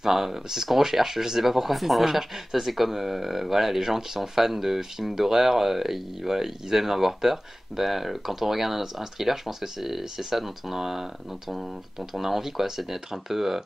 enfin, c'est ce qu'on recherche. Je sais pas pourquoi on le recherche. Ça, c'est comme euh, voilà, les gens qui sont fans de films d'horreur, euh, ils, voilà, ils aiment avoir peur. Ben, quand on regarde un, thriller, je pense que c'est ça dont on a, dont on, dont on a envie, quoi. C'est d'être un peu.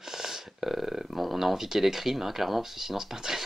Euh, bon, on a envie qu'il y ait des crimes, hein, clairement, parce que sinon c'est pas très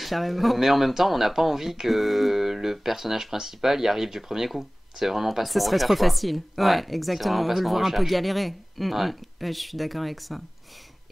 Carrément. Mais en même temps, on n'a pas envie que le personnage principal y arrive du premier coup. C'est vraiment pas ce serait trop facile. Ouais, exactement. On veut le voir un peu galérer. Mm, mm. je suis d'accord avec ça.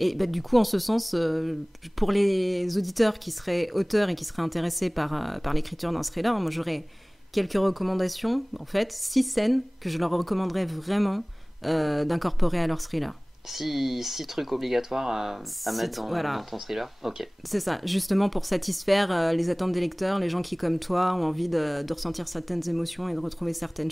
Et bah, du coup, en ce sens, euh, pour les auditeurs qui seraient auteurs et qui seraient intéressés par, euh, par l'écriture d'un thriller, moi j'aurais quelques recommandations, en fait, six scènes que je leur recommanderais vraiment euh, d'incorporer à leur thriller. Six, trucs obligatoires à, mettre dans, ton thriller Ok. C'est ça, justement pour satisfaire euh, les attentes des lecteurs, les gens qui, comme toi, ont envie de, ressentir certaines émotions et de retrouver certaines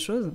choses.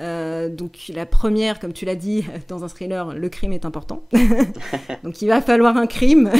Euh, donc la première, comme tu l'as dit, dans un thriller, le crime est important. donc il va falloir un crime.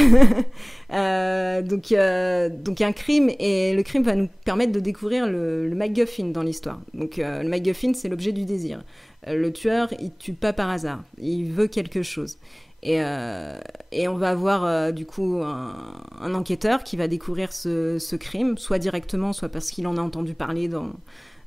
euh, donc, euh, donc un crime et le crime va nous permettre de découvrir le, le MacGuffin dans l'histoire. Donc le MacGuffin, c'est l'objet du désir. Euh, le tueur, il tue pas par hasard, il veut quelque chose. Et, euh, et on va avoir euh, du coup un, enquêteur qui va découvrir ce, crime, soit directement, soit parce qu'il en a entendu parler dans,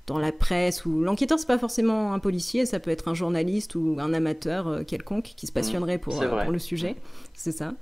dans la presse ou l'enquêteur c'est pas forcément un policier ça peut être un journaliste ou un amateur euh, quelconque qui se passionnerait pour, pour le sujet. C'est ça.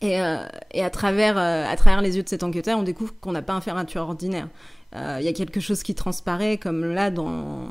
Et, et, à travers à travers les yeux de cet enquêteur on découvre qu'on n'a pas affaire à un tueur ordinaire. Il y a quelque chose qui transparaît comme là dans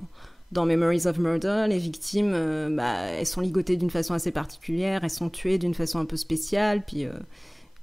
dans Memories of Murder, les victimes, euh, bah, elles sont ligotées d'une façon assez particulière, elles sont tuées d'une façon un peu spéciale, puis, euh,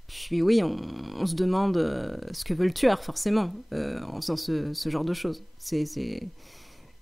puis oui, on, se demande euh, ce que veut le tueur, forcément, en faisant ce, genre de choses. C'est,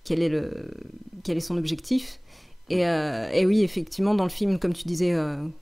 Quel, est le... Quel est son objectif? Et, oui, effectivement, dans le film, comme tu disais,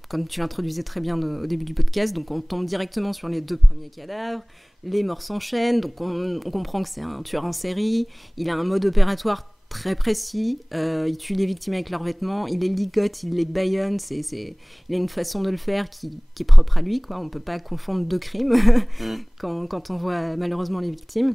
comme tu l'introduisais très bien au début du podcast, donc on tombe directement sur les deux premiers cadavres, les morts s'enchaînent, donc on, on comprend que c'est un tueur en série, il a un mode opératoire très précis. Euh, il tue les victimes avec leurs vêtements, il les ligote, il les baillonne. C'est, c'est... Il a une façon de le faire qui, qui est propre à lui. Quoi. On ne peut pas confondre deux crimes mm. quand, quand, on voit malheureusement les victimes.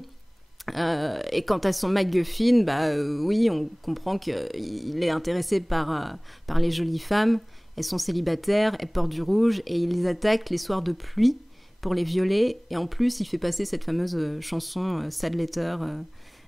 Euh, et quant à son MacGuffin, bah, euh, oui, on comprend qu'il est intéressé par, par les jolies femmes. Elles sont célibataires, elles portent du rouge et il les attaque les soirs de pluie pour les violer. Et en plus, il fait passer cette fameuse chanson Sad Letter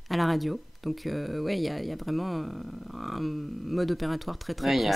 à la radio. Donc, euh, ouais, il y a, vraiment un mode opératoire très très Il y,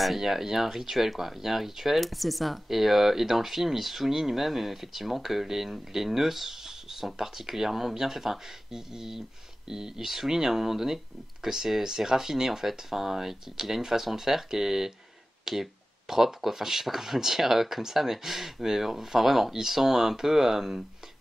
a un rituel, quoi. Il y a un rituel. C'est ça. Et, euh, et, dans le film, il souligne même, effectivement, que les, les nœuds sont particulièrement bien faits. Enfin, il, il, souligne à un moment donné que c'est raffiné, en fait. Enfin, qu'il a une façon de faire qui est, qui est propre, quoi. Enfin, je sais pas comment le dire euh, comme ça, mais, mais enfin, vraiment, ils sont un peu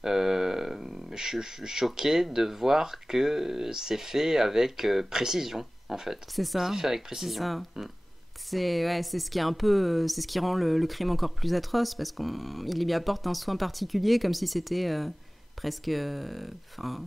euh, suis choqué de voir que c'est fait avec euh, précision, en fait. C'est ça. C'est fait avec précision. Mm. C'est ouais, c'est ce qui est un peu, c'est ce qui rend le, crime encore plus atroce parce qu'il lui apporte un soin particulier comme si c'était euh, presque, enfin,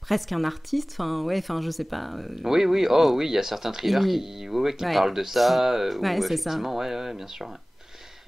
presque un artiste. Enfin ouais, enfin je sais pas. oui oui, oh oui, il y a certains thrillers qui, qui parlent de ça. ouais, c'est ça. Ouais, ouais, bien sûr.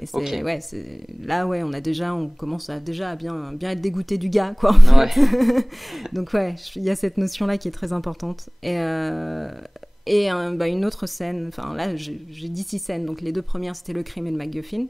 Et c'est, ouais, c'est, là, ouais, on a déjà, on commence à déjà à bien, bien être dégoûté du gars, quoi. Donc, ouais, il y a cette notion-là qui est très importante. Et, euh, et bah, une autre scène, enfin là, j'ai, dit six scènes, donc les deux premières, c'était le crime et le MacGuffin.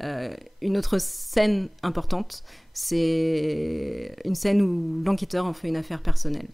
Euh, une autre scène importante, c'est une scène où l'enquêteur en fait une affaire personnelle.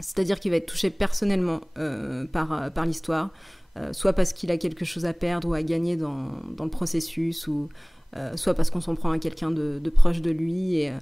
C'est-à-dire qu'il va être touché personnellement euh, par, par l'histoire. Euh, soit parce qu'il a quelque chose à perdre ou à gagner dans, dans le processus, ou euh, soit parce qu'on s'en prend à quelqu'un de, proche de lui et, euh,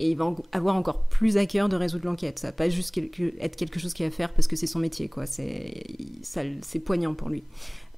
et, il va avoir encore plus à cœur de résoudre l'enquête. Ça va pas juste être quelque chose qu'il va faire parce que c'est son métier, quoi. C'est poignant pour lui.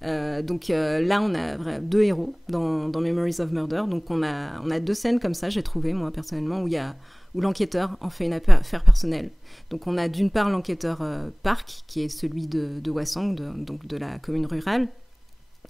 donc là, on a deux héros dans, dans, Memories of Murder. Donc on a, on a deux scènes comme ça, j'ai trouvé, moi, personnellement, où il y a où l'enquêteur en fait une affaire personnelle. Donc on a d'une part l'enquêteur euh, Park, qui est celui de, de Wasang, donc de la commune rurale.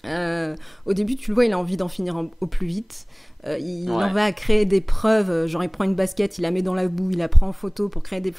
Euh, au début, tu le vois, il a envie d'en finir au plus vite. Euh, il en va à créer des preuves, genre il prend une basket, il la met dans la boue, il la prend en photo pour créer des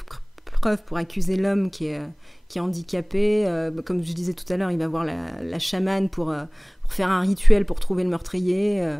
preuves pour accuser l'homme qui est, qui est handicapé. comme je disais tout à l'heure, il va voir la, la chamane pour, pour faire un rituel pour trouver le meurtrier.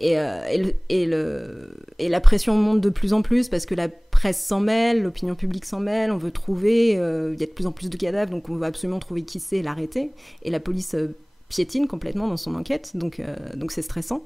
Euh, et, le, et, la pression monte de plus en plus parce que la presse s'en mêle, l'opinion publique s'en mêle, on veut trouver, euh, il y a de plus en plus de cadavres, donc on veut absolument trouver qui c'est et l'arrêter. Et la police euh, piétine complètement dans son enquête, donc donc c'est stressant.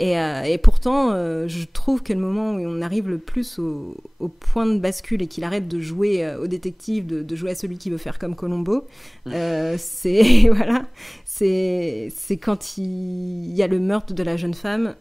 Euh, et, pourtant, euh, je trouve que le moment où on arrive le plus au, point de bascule et qu'il arrête de jouer euh, au détective, de, jouer à celui qui veut faire comme Colombo, c'est voilà, c'est quand il, y a le meurtre de la jeune femme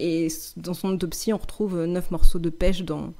et dans son autopsie, on retrouve neuf morceaux de pêche dans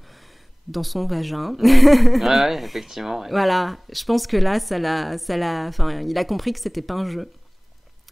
dans son vagin. ouais, effectivement. Voilà, je pense que là, ça l'a, ça l'a, enfin, il a compris que c'était pas un jeu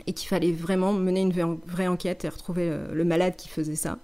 et qu'il fallait vraiment mener une vraie enquête et retrouver le, malade qui faisait ça.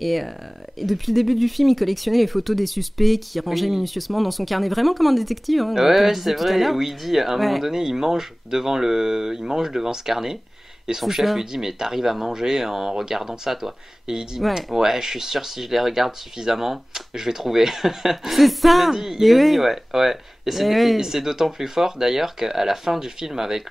Euh, et, depuis le début du film, il collectionnait les photos des suspects qui rangeait minutieusement dans son carnet, vraiment comme un détective. Hein, ouais, c'est vrai. Où il dit, à un moment donné, il mange devant le, il mange devant ce carnet. Et son chef lui dit mais t'arrives à manger en regardant ça toi Et il dit ouais. je suis sûr si je les regarde suffisamment je vais trouver. C'est ça. il le dit, ouais ouais. Et c'est d'autant plus fort d'ailleurs qu'à la fin du film avec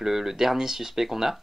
le, dernier suspect qu'on a,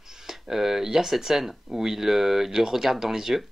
euh, il y a cette scène où il, euh, il, le regarde dans les yeux.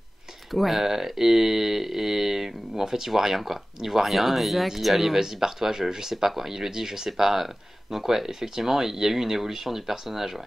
Euh, et, et, où en fait il voit rien quoi. Il voit rien et il dit allez vas-y barre-toi, je, je sais pas quoi. Il le dit je sais pas. Donc ouais effectivement il y a eu une évolution du personnage ouais.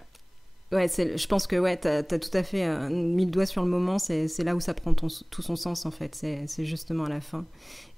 Ouais, je pense que ouais, tu as, tout à fait mis le doigt sur le moment, c'est là où ça prend tout son sens en fait, c'est justement à la fin.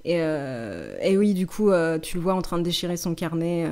Et, et oui, du coup, tu le vois en train de déchirer son carnet.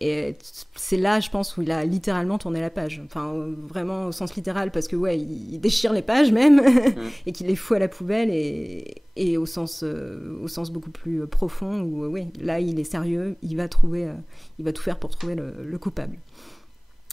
Et c'est là, je pense, où il a littéralement tourné la page. Enfin, vraiment au sens littéral, parce que, ouais, il déchire les pages même, et qu'il les fout à la poubelle, et, et au, sens, euh, au sens beaucoup plus profond, où, euh, oui, là, il est sérieux, il va, trouver, euh, il va tout faire pour trouver le, coupable.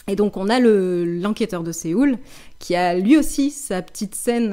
Et donc, on a l'enquêteur de Séoul, qui a lui aussi sa petite scène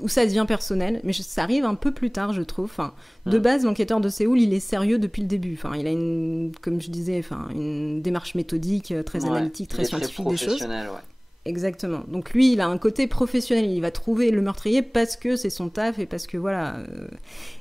où ça devient personnel, mais ça arrive un peu plus tard, je trouve. Enfin, de base, l'enquêteur de Séoul, il est sérieux depuis le début. Enfin, il a une, comme je disais, enfin, une démarche méthodique, euh, très analytique, très scientifique des choses. Ouais. Exactement. Donc lui, il a un côté professionnel. Il va trouver le meurtrier parce que c'est son taf et parce que voilà. Euh.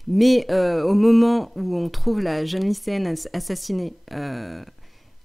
Mais euh, au moment où on trouve la jeune lycéenne assassinée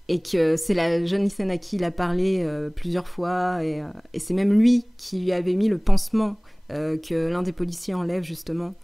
et que c'est la jeune lycéenne à qui il a parlé plusieurs fois et, et c'est même lui qui lui avait mis le pansement euh, que l'un des policiers enlève justement.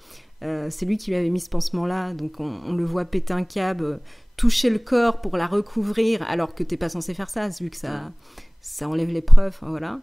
Euh, c'est lui qui lui avait mis ce pansement-là, donc on, le voit péter un câble, toucher le corps pour la recouvrir, alors que t'es pas censé faire ça, vu que ça, ça enlève les preuves, voilà.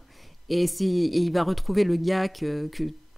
Et, il va retrouver le gars que,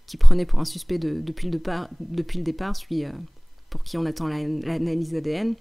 qui prenait pour un suspect depuis, le départ, depuis le départ, celui euh, pour qui on attend l'analyse ADN.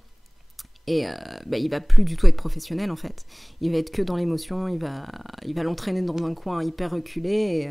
Et bah, il va plus du tout être professionnel en fait. Il va être que dans l'émotion, il va, il va l'entraîner dans un coin hyper reculé.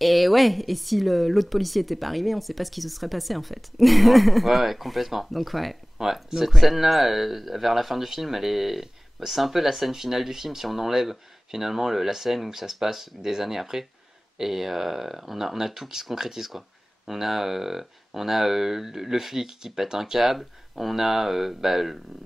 Et, et ouais, et si l'autre policier n'était pas arrivé, on ne sait pas ce qui se serait passé en fait. ouais, ouais, complètement. Donc ouais. Ouais, cette scène-là, euh, vers la fin du film, elle est, c'est un peu la scène finale du film si on enlève finalement la scène où ça se passe des années après. Et euh, on, a, on a tout qui se concrétise quoi. On a, euh, on a le, flic qui pète un câble, on a bah,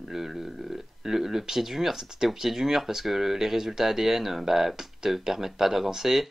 le, pied du mur, c'était au pied du mur parce que les résultats ADN bah, te permettent pas d'avancer.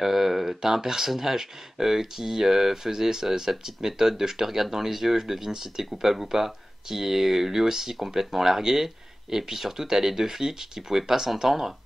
Euh, t'as un personnage euh, qui euh, faisait sa, petite méthode de je te regarde dans les yeux, je devine si t'es coupable ou pas, qui est lui aussi complètement largué. Et puis surtout, t'as les deux flics qui pouvaient pas s'entendre,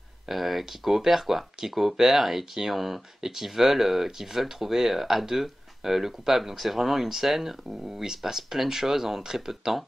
qui coopèrent quoi, qui coopèrent et qui ont et qui veulent trouver à deux le coupable. Donc c'est vraiment une scène où il se passe plein de choses en très peu de temps.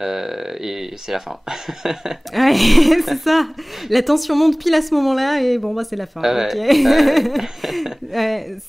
Euh, et c'est la fin. ouais, c'est ça. La tension monte pile à ce moment-là et bon, bah, c'est la fin.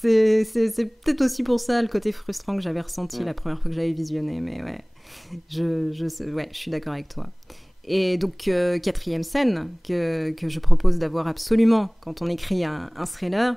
c'est peut-être aussi pour ça le côté frustrant que j'avais ressenti mm. la première fois que j'avais visionné, mais ouais, je, je, ouais, je suis d'accord avec toi. Et donc, euh, quatrième scène que, que je propose d'avoir absolument quand on écrit un, un thriller,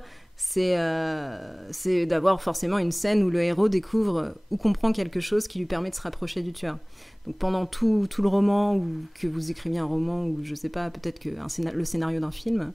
euh, c'est d'avoir forcément une scène où le héros découvre ou comprend quelque chose qui lui permet de se rapprocher du tueur. Donc pendant tout, tout le roman, ou que vous écriviez un roman, ou je sais pas, peut-être que le scénario d'un film,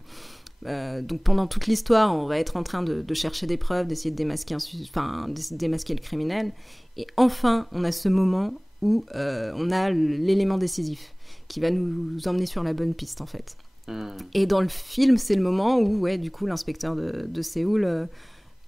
euh, donc pendant toute l'histoire, on va être en train de, chercher des preuves, d'essayer de démasquer, enfin, démasquer le criminel. Et enfin, on a ce moment où euh, on a l'élément décisif qui va nous emmener sur la bonne piste en fait. Hmm. Et dans le film, c'est le moment où, ouais, du coup, l'inspecteur de, Séoul euh,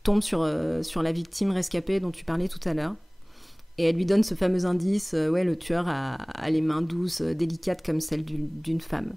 tombe sur, sur la victime rescapée dont tu parlais tout à l'heure. Et elle lui donne ce fameux indice, euh, ouais, le tueur a, les mains douces, euh, délicates comme celles d'une femme.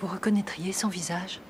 Vous reconnaîtriez son visage?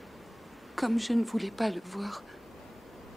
Comme je ne voulais pas le voir,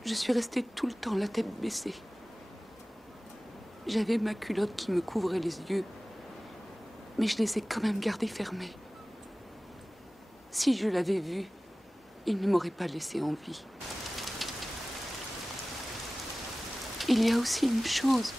je suis restée tout le temps la tête baissée. J'avais ma culotte qui me couvrait les yeux, mais je les ai quand même gardés fermés. Si je l'avais vu, il ne m'aurait pas laissé en vie. Il y a aussi une chose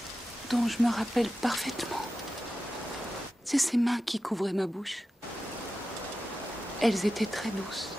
dont je me rappelle parfaitement. C'est ses mains qui couvraient ma bouche. Elles étaient très douces.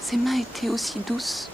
Ses mains étaient aussi douces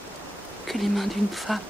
que les mains d'une femme.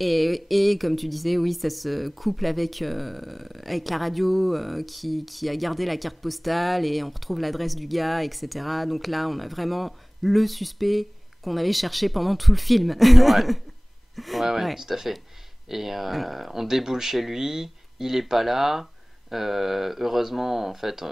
Et, et, comme tu disais, oui, ça se couple avec, euh, avec la radio euh, qui, qui, a gardé la carte postale et on retrouve l'adresse du gars, etc. Donc là, on a vraiment le suspect qu'on avait cherché pendant tout le film. ouais, ouais, ouais. tout à fait. Et euh, on déboule chez lui, il est pas là. Heureusement, en fait,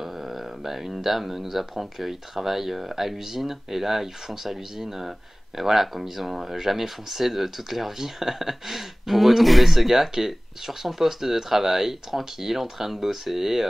bah, une dame nous apprend qu'il travaille à l'usine, et là, ils foncent à l'usine. Mais voilà, comme ils ont jamais foncé de toute leur vie, pour mm. retrouver ce gars qui est sur son poste de travail, tranquille, en train de bosser,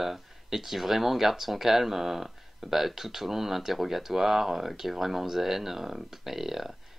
et qui vraiment garde son calme bah, tout au long de l'interrogatoire, qui est vraiment zen. et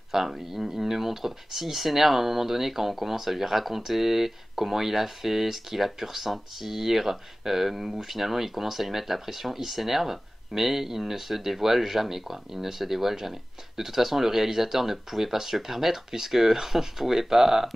Enfin, il, ne montre pas. S'il s'énerve à un moment donné quand on commence à lui raconter comment il a fait, ce qu'il a pu ressentir, euh, ou finalement il commence à lui mettre la pression, il s'énerve. Mais il ne se dévoile jamais, quoi. Il ne se dévoile jamais. De toute façon, le réalisateur ne pouvait pas se le permettre, puisque on pouvait pas,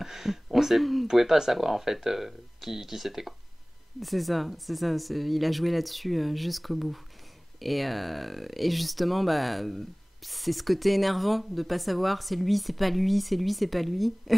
on ne pouvait pas savoir en fait euh, qui, qui c'était quoi. C'est ça, c'est ça. Il a joué là-dessus euh, jusqu'au bout. Et, et, justement, bah, c'est ce côté énervant de pas savoir c'est lui, c'est pas lui, c'est lui, c'est pas lui.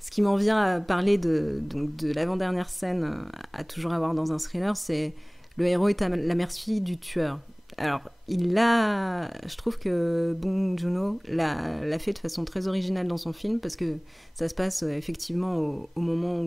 ce qui m'en vient à parler de, donc, de l'avant-dernière scène à toujours avoir dans un thriller, c'est le héros est à la merci du tueur. Alors, il l'a. Je trouve que Bong Joon-ho l'a fait de façon très originale dans son film parce que ça se passe euh, effectivement au, moment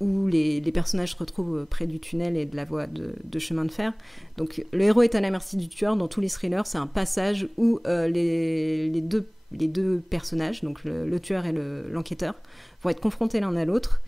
où, les, personnages se retrouvent près du tunnel et de la voie de, chemin de fer. Donc, le héros est à la merci du tueur. Dans tous les thrillers, c'est un passage où euh, les deux personnages, donc le, tueur et l'enquêteur, vont être confrontés l'un à l'autre.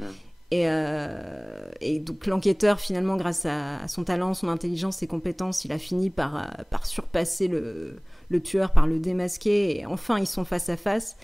Euh, et, donc l'enquêteur, finalement, grâce à, son talent, son intelligence, ses compétences, il a fini par, euh, par surpasser le, le, tueur, par le démasquer. Et enfin, ils sont face à face.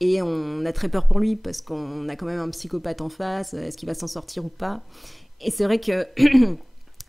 Et on a très peur pour lui parce qu'on a quand même un psychopathe en face. Est-ce qu'il va s'en sortir ou pas? Et c'est vrai que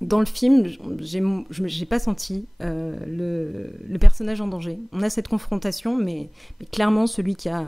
dans le film, je n'ai pas senti euh, le, le, personnage en danger. On a cette confrontation, mais, clairement, celui qui a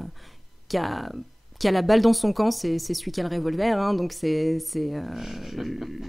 qui a la balle dans son camp, c'est celui qui a le revolver. Hein, donc c'est euh,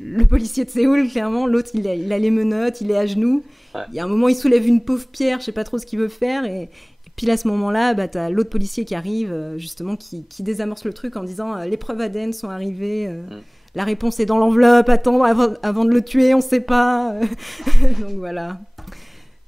le policier de Séoul, clairement. L'autre, il, il, a les menottes, il est à genoux. Il y a un moment, il soulève une pauvre pierre, je sais pas trop ce qu'il veut faire. Et, puis à ce moment-là, bah, tu as l'autre policier qui arrive, euh, justement, qui, qui, désamorce le truc en disant euh, Les preuves ADN sont arrivées. Mm. La réponse est dans l'enveloppe, attends, avant, avant, de le tuer, on sait pas. donc voilà.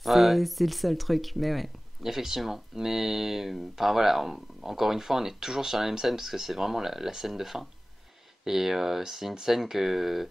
C'est le seul truc, mais ouais. Effectivement, mais enfin voilà, encore une fois, on est toujours sur la même scène parce que c'est vraiment la, scène de fin. Et euh, c'est une scène que,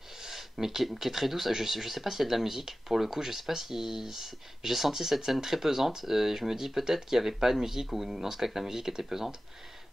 mais qui est, très douce. Je, je sais pas s'il y a de la musique pour le coup. Je sais pas si j'ai senti cette scène très pesante. Euh, je me dis peut-être qu'il n'y avait pas de musique ou dans ce cas que la musique était pesante.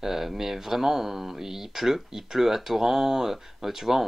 Euh, mais vraiment, il pleut, il pleut à torrent. tu vois,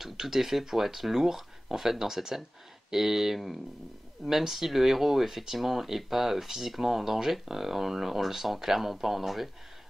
tout, tout, est fait pour être lourd en fait dans cette scène. Et même si le héros effectivement est pas euh, physiquement en danger, euh, on, le sent clairement pas en danger,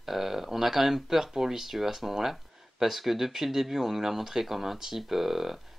euh, on a quand même peur pour lui si tu veux à ce moment-là, parce que depuis le début on nous l'a montré comme un type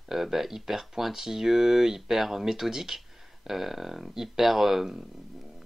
bah, hyper pointilleux, hyper méthodique, hyper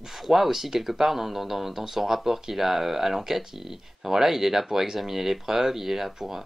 froid aussi quelque part dans, son rapport qu'il a à l'enquête. Il, voilà, il est là pour examiner les preuves, il est là pour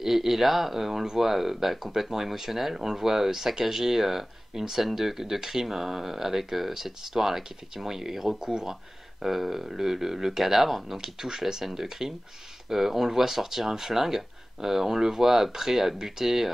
et, là, on le voit bah, complètement émotionnel, on le voit saccager une scène de, crime euh, avec euh, cette histoire là qu'effectivement il, recouvre euh, le, cadavre, donc il touche la scène de crime. on le voit sortir un flingue. on le voit prêt à buter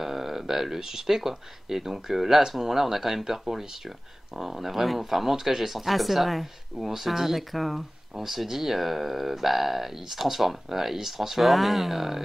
bah, le suspect quoi. Et donc là à ce moment là on a quand même peur pour lui si tu veux. On a vraiment enfin moi en tout cas j'ai senti ah, comme ça où on se ah, dit on se dit bah il se transforme. Il se transforme ah.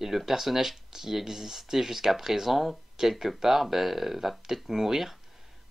et, le personnage qui existait jusqu'à présent quelque part, ben, va peut-être mourir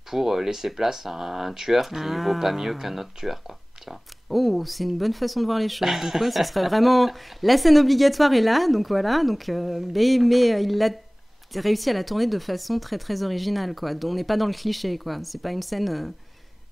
pour euh, laisser place à un, tueur qui ne vaut pas mieux qu'un autre tueur, quoi. Tu vois. Oh, c'est une bonne façon de voir les choses. Donc ouais, ce serait vraiment la scène obligatoire est là, donc voilà. Donc euh, mais, mais euh, il a réussi à la tourner de façon très très originale, quoi. on n'est pas dans le cliché, quoi. C'est pas une scène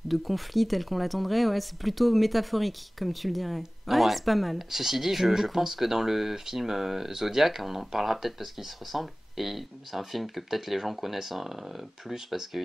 de conflit tel qu'on l'attendrait. Ouais, c'est plutôt métaphorique, comme tu le dirais. Ouais, c'est pas mal. Ceci dit, je, je, pense que dans le film Zodiac, on en parlera peut-être parce qu'il se ressemble. Et c'est un film que peut-être les gens connaissent hein, plus parce que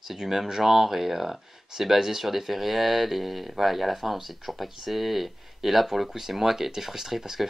c'est du même genre et euh, c'est basé sur des faits réels. Et voilà, et à la fin, on sait toujours pas qui c'est. Et, là, pour le coup, c'est moi qui ai été frustré parce que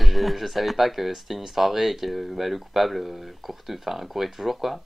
je, je, savais pas que c'était une histoire vraie et que bah, le coupable euh, enfin, courait toujours. quoi.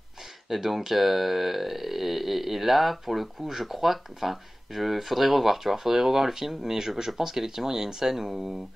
Et donc, euh, et, là, pour le coup, je crois que. Enfin, je faudrait revoir, tu vois. Faudrait revoir le film, mais je, je pense qu'effectivement, il y a une scène où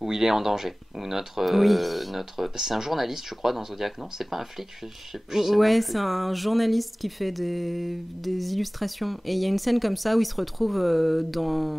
où il est en danger. Où notre, euh, notre... C'est un journaliste, je crois, dans Zodiac, non? C'est pas un flic je, sais, plus, Ouais, c'est un journaliste qui fait des, des, illustrations. Et il y a une scène comme ça où il se retrouve euh, dans.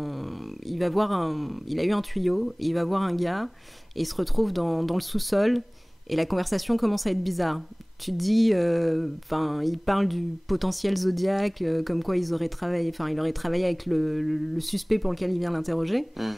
Il va voir un. Il a eu un tuyau, il va voir un gars, et il se retrouve dans, dans le sous-sol, et la conversation commence à être bizarre. Tu te dis, euh, enfin, il parle du potentiel Zodiac, comme quoi ils auraient travaillé, enfin, il aurait travaillé avec le, le, suspect pour lequel il vient l'interroger. Hmm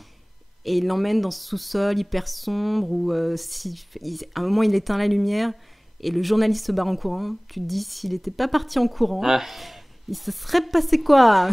et il l'emmène dans ce sous-sol hyper sombre où euh, si, à un moment il éteint la lumière et le journaliste se barre en courant. Tu te dis s'il n'était pas parti en courant, il se serait passé quoi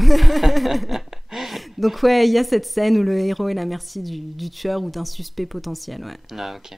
Donc ouais, il y a cette scène où le héros est la merci du, tueur ou d'un suspect potentiel. Ouais. Ah, ok.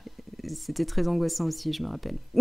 C'était très angoissant aussi, je me rappelle.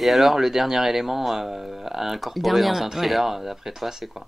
Et alors, le dernier élément à incorporer dans un thriller, d'après toi, c'est quoi?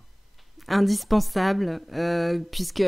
Indispensable, puisque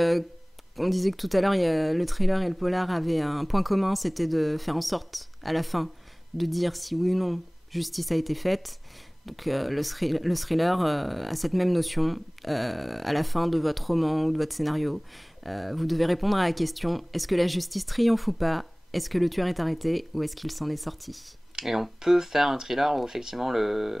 on disait que tout à l'heure, le thriller et le polar avaient un point commun, c'était de faire en sorte, à la fin, de dire si oui ou non justice a été faite. Donc euh, le, thriller euh, a cette même notion euh, à la fin de votre roman ou de votre scénario. vous devez répondre à la question est-ce que la justice triomphe ou pas? Est-ce que le tueur est arrêté ou est-ce qu'il s'en est sorti? Et on peut faire un thriller où effectivement le,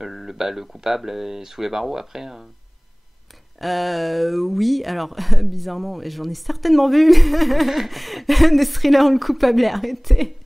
le, bah, le coupable est sous les barreaux après oui, alors bizarrement, j'en ai certainement vu des thrillers où le coupable est arrêté.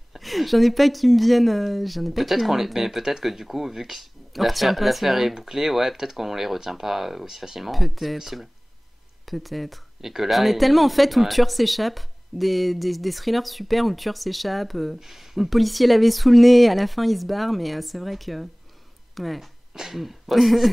J'en ai pas qui me viennent. Euh, j'en ai pas. Peut-être qu'on les, mais peut-être que du coup, vu que l'affaire est bouclée, ouais, peut-être qu'on les retient pas euh, aussi facilement. Peut-être. Peut-être. Et que là, j'en ai tellement en fait où le tueur s'échappe. Des, des, des, thrillers super où le tueur s'échappe, euh, où le policier l'avait sous le nez, à la fin il se barre, mais c'est vrai que. Ouais. Mm.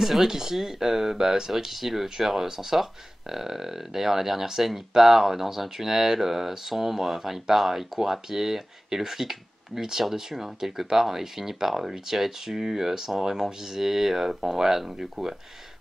c'est vrai qu'ici, bah, c'est vrai qu'ici le tueur s'en sort. Euh, d'ailleurs, la dernière scène, il part dans un tunnel euh, sombre, enfin, il part, il court à pied, et le flic lui tire dessus, hein, quelque part. Il finit par lui tirer dessus sans vraiment viser. bon, voilà, donc du coup,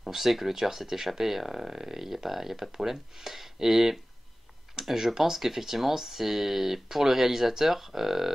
on sait que le tueur s'est échappé, il n'y a, pas, a pas de problème. Et je pense qu'effectivement, c'est pour le réalisateur,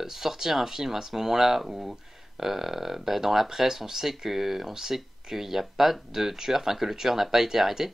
sortir un film à ce moment-là où bah, dans la presse, on sait que sait qu'il n'y a pas de tueur, enfin que le tueur n'a pas été arrêté.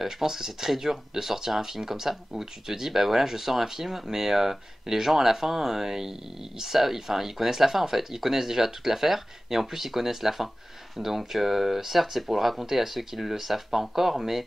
Euh, je pense que c'est très dur de sortir un film comme ça, où tu te dis, bah voilà, je sors un film, mais euh, les gens à la fin, euh, ils, savent, enfin, ils connaissent la fin en fait. Ils connaissent déjà toute l'affaire, et en plus, ils connaissent la fin. Donc, certes, c'est pour le raconter à ceux qui ne le savent pas encore, mais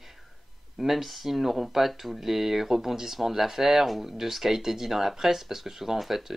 même s'ils n'auront pas tous les rebondissements de l'affaire ou de ce qui a été dit dans la presse, parce que souvent, en fait,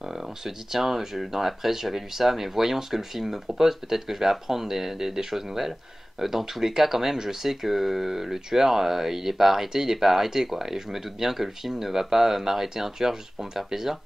on se dit, tiens, dans la presse, j'avais lu ça, mais voyons ce que le film me propose, peut-être que je vais apprendre des choses nouvelles. Euh, dans tous les cas, quand même, je sais que le tueur, euh, il n'est pas arrêté, il n'est pas arrêté, quoi. Et je me doute bien que le film ne va pas m'arrêter un tueur juste pour me faire plaisir.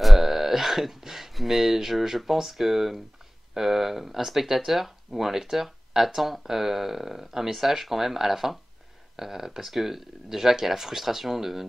Euh, mais je, pense que un spectateur ou un lecteur attend un message quand même à la fin. parce que déjà qu'il y a la frustration de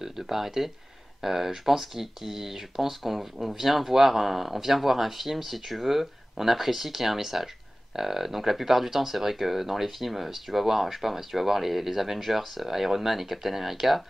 ne pas arrêter, je pense qu'on vient voir un, on vient voir un film si tu veux, on apprécie qu'il y ait un message. Euh, donc la plupart du temps, c'est vrai que dans les films, euh, si tu vas voir, je sais pas, si tu vas voir les, Avengers, euh, Iron Man et Captain America,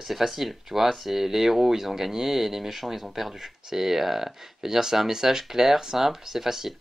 c'est facile, tu vois. C'est les héros, ils ont gagné et les méchants, ils ont perdu. C'est, je veux dire, c'est un message clair, simple, c'est facile.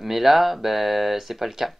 mais là, ben, c'est pas le cas.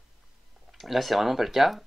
Là, c'est vraiment pas le cas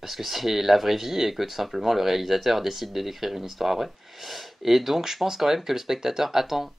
parce que c'est la vraie vie et que tout simplement le réalisateur décide de décrire une histoire vraie. Et donc, je pense quand même que le spectateur attend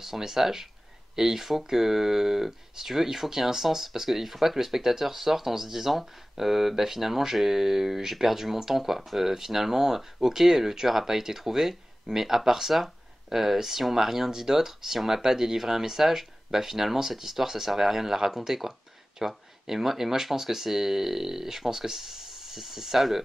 son message et il faut que, si tu veux, il faut qu'il y ait un sens. Parce qu'il ne faut pas que le spectateur sorte en se disant, euh, bah, finalement, j'ai perdu mon temps. quoi. Euh, finalement, ok, le tueur n'a pas été trouvé, mais à part ça, euh, si on m'a rien dit d'autre, si on m'a pas délivré un message, bah, finalement, cette histoire, ça servait à rien de la raconter. quoi. Tu vois? Et, moi, et moi, je pense que c'est ça le,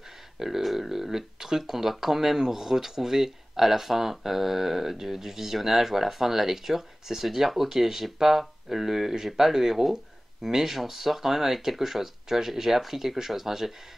le, le truc qu'on doit quand même retrouver à la fin euh, du, visionnage ou à la fin de la lecture, c'est se dire ok j'ai pas le j'ai pas le héros, mais j'en sors quand même avec quelque chose. Tu vois, j'ai appris quelque chose. Enfin,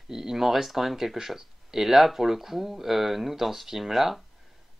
il m'en reste quand même quelque chose. Et là, pour le coup, euh, nous dans ce film-là,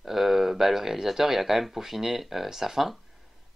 euh, bah, le réalisateur il a quand même peaufiné sa fin.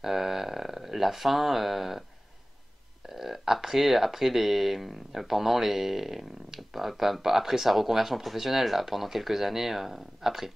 la fin après après les pendant les après sa reconversion professionnelle là, pendant quelques années après.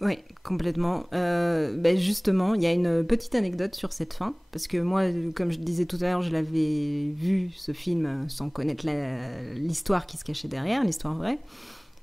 Oui, complètement. Euh, ben justement, il y a une petite anecdote sur cette fin, parce que moi, comme je disais tout à l'heure, je l'avais vu, ce film, sans connaître l'histoire qui se cachait derrière, l'histoire vraie.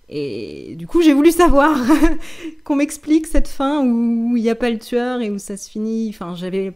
Et du coup, j'ai voulu savoir qu'on m'explique cette fin où il n'y a pas le tueur et où ça se finit. Enfin, j'avais,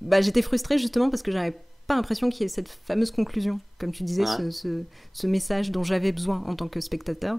bah, j'étais frustrée justement parce que j'avais pas l'impression qu'il y ait cette fameuse conclusion, comme tu disais, ce, message dont j'avais besoin en tant que spectateur.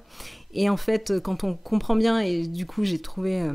Et en fait, quand on comprend bien, et du coup j'ai trouvé euh,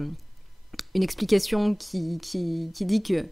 une explication qui, qui, dit que,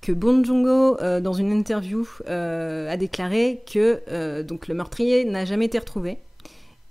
que Bon Jungo, euh, dans une interview, euh, a déclaré que donc, le meurtrier n'a jamais été retrouvé.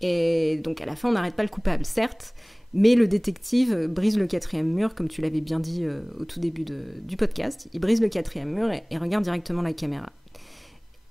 Et donc à la fin, on n'arrête pas le coupable, certes, mais le détective brise le quatrième mur, comme tu l'avais bien dit euh, au tout début du podcast. Il brise le quatrième mur et, regarde directement la caméra.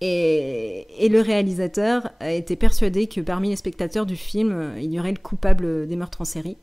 Et, le réalisateur été persuadé que parmi les spectateurs du film, il y aurait le coupable des meurtres en série.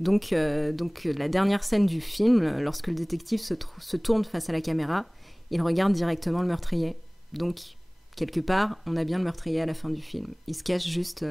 Donc, donc la dernière scène du film, lorsque le détective se tourne face à la caméra, il regarde directement le meurtrier. Donc, quelque part, on a bien le meurtrier à la fin du film. Il se cache juste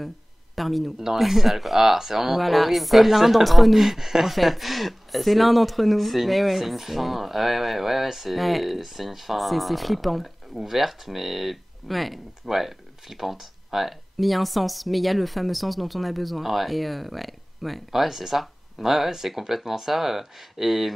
parmi nous. Dans la salle, quoi. Ah, c'est vraiment voilà, horrible. C'est l'un d'entre nous, en fait. c'est l'un d'entre nous. C'est une, ouais, une fin. Ah ouais, ouais, ouais, ouais c'est une fin. C'est flippant. Ouverte, mais. Ouais. Ouais, flippante. Ouais. Mais il y a un sens, mais il y a le fameux sens dont on a besoin. Ouais. Et euh, ouais, ouais. Ouais, c'est ça. Ouais, ouais, c'est complètement ça. euh, Et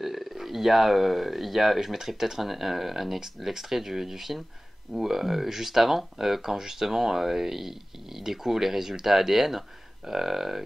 euh, il y, a, euh, y a, je mettrai peut-être un, un, un ex- l'extrait du, du film où euh, juste avant, euh, quand justement euh, il, il découvre les résultats ADN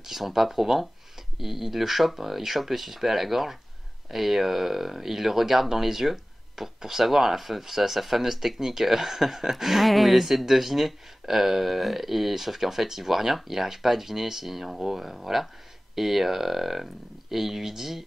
qui sont pas probants, il, il le chope, il chope le suspect à la gorge et il le regarde dans les yeux pour, pour savoir la sa, sa fameuse technique où il essaie de deviner. Et sauf qu'en fait, il voit rien, il n'arrive pas à deviner si en gros, voilà. Et, et il lui dit,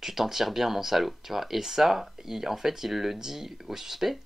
tu t'en tires bien, mon salaud, tu vois. Et ça, il, en fait, il le dit au suspect,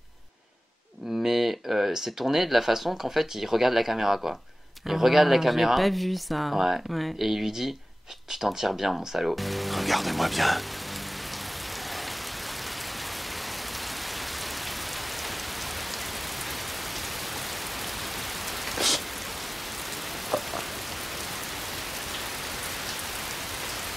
mais euh, c'est tourné de la façon qu'en fait, il regarde la caméra, quoi. Il Ah, regarde la j'ai caméra. pas vu ça. Ouais. Ouais. Et il lui dit, tu t'en tires bien, mon salaud. Regardez-moi bien.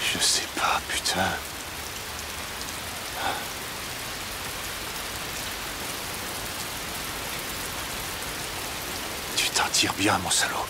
Je sais pas, putain. Tires bien, mon salaud.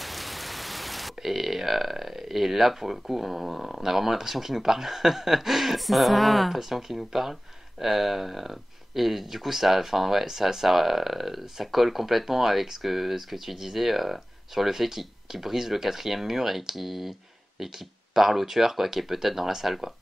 Et, euh, et là, pour le coup, on, on a vraiment l'impression qu'il nous parle. C'est On a vraiment ça. l'impression qu'il nous parle. Euh, et du coup, ça, enfin, ouais, ça, ça, ça colle complètement avec ce que, ce que tu disais euh, sur le fait qu'il brise le quatrième mur et qu'il et qu'il parle au tueur, quoi, qui est peut-être dans la salle, quoi.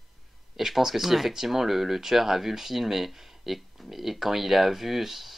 Et je pense que si Ouais. effectivement le, le tueur a vu le film et, et, et quand il a vu ce,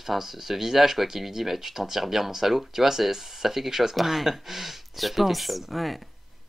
enfin, ce, ce visage, quoi, qui lui dit bah, Tu t'en tires bien, mon salaud, tu vois, c'est- ça fait quelque chose, quoi. Ouais. ça Je fait pense. quelque chose. Ouais.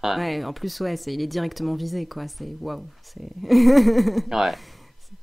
Ouais. Ouais, en plus, ouais, c'est, il est directement visé, quoi. C'est waouh. C'est. Ouais.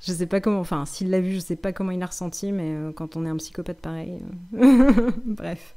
Je sais pas comment, enfin, s'il l'a vu, je sais pas comment il l'a ressenti, mais euh, quand on est un psychopathe pareil. euh, Bref.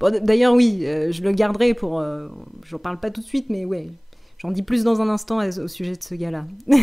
bon, d'ailleurs, oui, euh, je le garderai pour. euh, J'en parle pas tout de suite, mais ouais. J'en dis plus dans un instant au sujet de ce gars-là.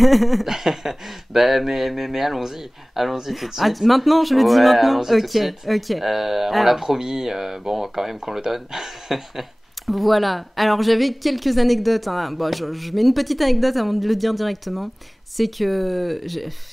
Bah, mais, mais, mais allons-y, allons-y tout de Ah, suite. maintenant, je le dis Ouais, maintenant allons-y tout de Ok, suite. ok. Euh, on l'a promis, euh, bon, quand même qu'on le donne. Voilà. Alors j'avais quelques anecdotes. hein. Bon, je, je mets une petite anecdote avant de le dire directement. C'est que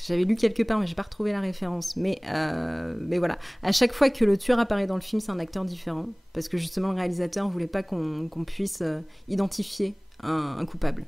j'avais lu quelque part, mais j'ai pas retrouvé la référence. Mais euh, mais voilà. À chaque fois que le tueur apparaît dans le film, c'est un acteur différent, parce que justement le réalisateur voulait pas qu'on qu'on puisse identifier un, un coupable.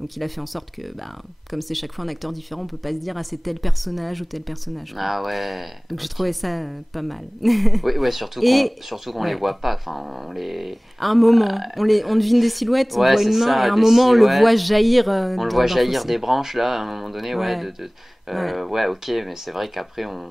Donc il a fait en sorte que, bah, comme c'est chaque fois un acteur différent, on peut pas se dire ah c'est tel personnage ou tel personnage. quoi. Ah ouais. Donc j'ai trouvé ça euh, pas mal. Oui, ouais, surtout qu'on surtout qu'on ouais. les voit pas. Enfin, on les, À un moment, on, les, on devine des silhouettes, on voit une main, ça, et à un moment, on le voit jaillir. euh, on le voit jaillir fossé. des branches là, à un moment donné. Ouais. Ouais. de- de- euh, ouais. ok, mais c'est vrai qu'après on,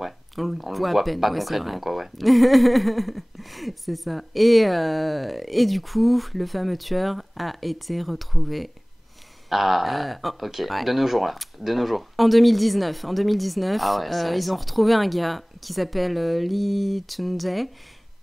ouais, On le on le voit à peine, pas ouais, concrètement quoi, ouais. c'est ça. Et, euh, et du coup, le fameux tueur a été retrouvé Ah, Euh, ok. ouais. De nos jours là, de nos jours. en 2019. En 2019, Ah ouais, euh, ils ont retrouvé un gars qui s'appelle Lee Chun-jae.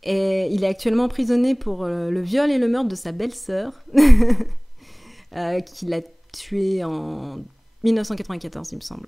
Et il est actuellement emprisonné pour le viol et le meurtre de sa belle-sœur, qu'il a tué en 1994, il me semble.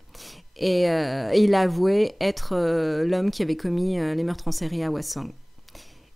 Et, euh, il a avoué être euh, l'homme qui avait commis euh, les meurtres en série à Hwasong.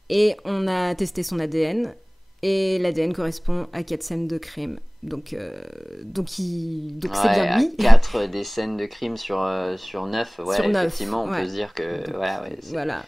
Et on a testé son ADN, et l'ADN correspond à 4 scènes de crime. Donc, donc, il... donc c'est bien lui. 4 des scènes de crime sur, sur 9, ouais, Sur neuf, effectivement, on ouais. peut se dire que. Donc, voilà.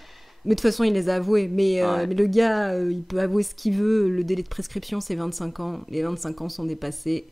Mais de toute façon, il les a avoués. Mais, Ouais. mais le gars, il peut avouer ce qu'il veut. Le délai de prescription, c'est 25 ans. Les 25 ans sont dépassés.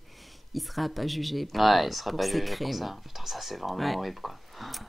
Il sera pas jugé pour, Ouais, il sera pour pas ses jugé pour crimes. ça. Putain, ça c'est vraiment Ouais. horrible quoi.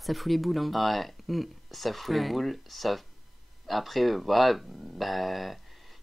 Ça fout les boules. hein. Ouais, Mm. ça fout Ouais. les boules. Ça... Après, euh, bah,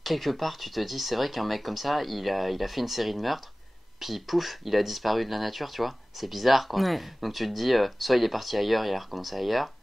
quelque part, tu te dis, c'est vrai qu'un mec comme ça, il a, il a fait une série de meurtres, puis pouf, il a disparu de la nature, tu vois. C'est bizarre quoi. Donc tu te dis, euh, soit il est parti ailleurs, il a recommencé ailleurs,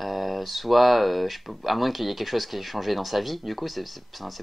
Euh, soit, euh, je peux, à moins qu'il y ait quelque chose qui ait changé dans sa vie, du coup, c'est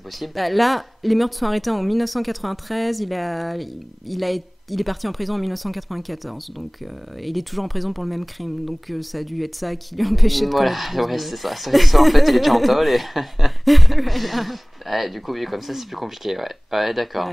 possible. Bah, là, les meurtres sont arrêtés en 1993, il, a, il, a, il est parti en prison en 1994, donc euh, il est toujours en prison pour le même crime, donc ça a dû être ça qui lui a empêché de Voilà, ouais, c'est ça. Soit, en fait, il est déjà en tôle et. ouais, du coup, vu comme ça, c'est plus compliqué, ouais. Ouais, d'accord.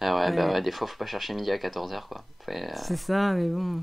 Ah ouais, bah ouais, des fois, faut pas chercher midi à 14h, quoi. Euh, c'est ça, mais bon.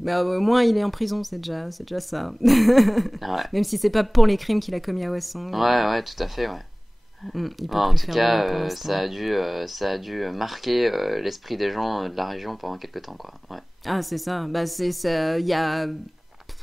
Bah, au moins, il est en prison, c'est déjà, c'est déjà ça. Ah Même si c'est pas pour les crimes qu'il a commis à Wesson. Ouais, ouais, tout à fait, ouais. Mm, en tout cas, euh, ça, a dû, euh, ça a dû marquer l'esprit des gens de la région pendant quelques temps, quoi. Ouais. Ah, c'est ça. Bah, c'est ça. Il y a...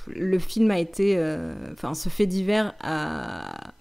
Le film a été... Enfin, ce fait divers a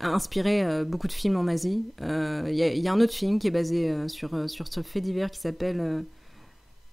a inspiré euh, beaucoup de films en Asie. Il euh, y, a un autre film qui est basé euh, sur, sur ce fait divers qui s'appelle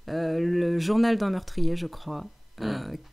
Le journal d'un meurtrier, je crois,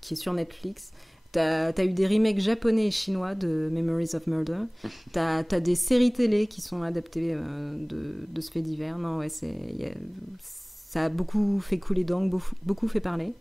qui est sur Netflix. T'as as eu des remakes japonais et chinois de Memories of Murder. T'as as des séries télé qui sont adaptées de, de, ce fait divers. Non, ouais, c'est ça a beaucoup fait couler d'angles, beaucoup, beaucoup, fait parler.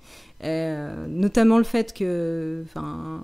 notamment le fait que, enfin,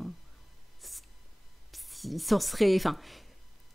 il s'en serait, enfin,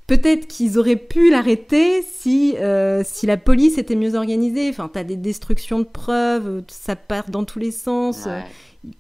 peut-être qu'ils auraient pu l'arrêter si, euh, si la police était mieux organisée. Enfin, t'as des destructions de preuves, ça part dans tous les sens.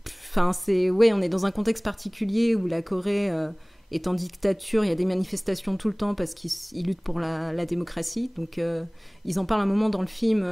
Enfin, c'est, ouais, on est dans un contexte particulier où la Corée euh, est en dictature, il y a des manifestations tout le temps parce qu'ils luttent pour la, démocratie. Donc, euh, ils en parlent un moment dans le film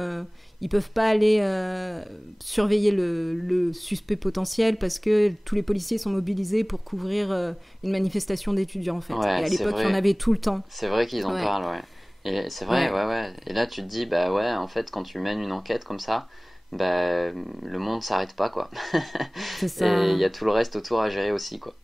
ils peuvent pas aller euh, surveiller le, suspect potentiel parce que tous les policiers sont mobilisés pour couvrir euh, une manifestation d'étudiants en fait. et à l'époque, il y en avait tout le temps. C'est vrai qu'ils en parlent, ouais. Et c'est vrai, ouais. ouais, Et là, tu te dis, bah ouais, en fait, quand tu mènes une enquête comme ça, bah le monde s'arrête pas, quoi. C'est ça. Et il y a tout le reste autour à gérer aussi, quoi.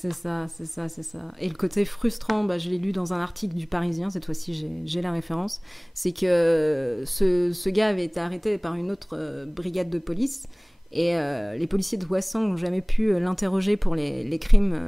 C'est ça, c'est ça, c'est ça. Et le côté frustrant, bah, je l'ai lu dans un article du Parisien, cette fois-ci j'ai la référence, c'est que ce, ce, gars avait été arrêté par une autre euh, brigade de police et euh, les policiers de Ouessant n'ont jamais pu euh, l'interroger pour les, les crimes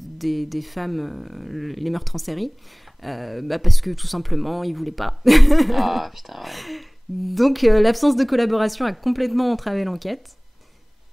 des, des, femmes, les meurtres en série, bah, parce que tout simplement ils voulaient pas. ah putain, ouais. Donc l'absence de collaboration a complètement entravé l'enquête.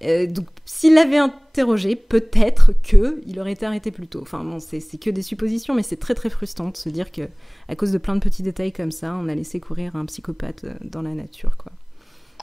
Euh, donc, s'il l'avait interrogé, peut-être que il aurait été arrêté plus tôt. Enfin, bon, c'est que des suppositions, mais c'est très très frustrant de se dire que, à cause de plein de petits détails comme ça, on a laissé courir un psychopathe euh, dans la nature, quoi.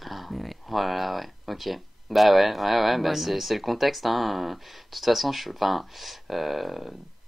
Ah. Ouais. Oh là là, ouais, ok. Bah ouais, ouais, ouais, bah c'est le contexte. Hein. De toute façon, je, enfin, euh,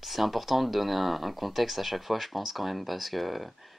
c'est important de donner un, contexte à chaque fois, je pense quand même, parce que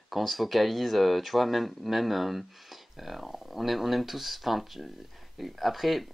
quand on se focalise, tu vois, même, même, on aime, on aime tous, enfin après,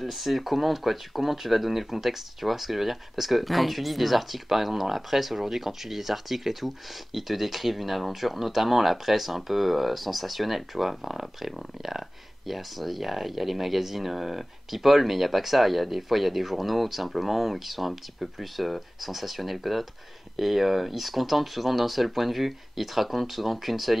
c'est comment quoi. Tu comment tu vas donner le contexte tu vois ce que je veux dire? Parce que quand tu lis des articles par exemple dans la presse aujourd'hui quand tu lis des articles et tout ils te décrivent une aventure notamment la presse un peu euh, sensationnelle tu vois. Après bon il y a il y, a, y, a, y a, les magazines euh, People, mais il n'y a pas que ça. Il y a des fois, il y a des journaux tout simplement qui sont un petit peu plus euh, sensationnels que d'autres. Et ils se contentent souvent d'un seul point de vue. Ils te racontent souvent qu'une seule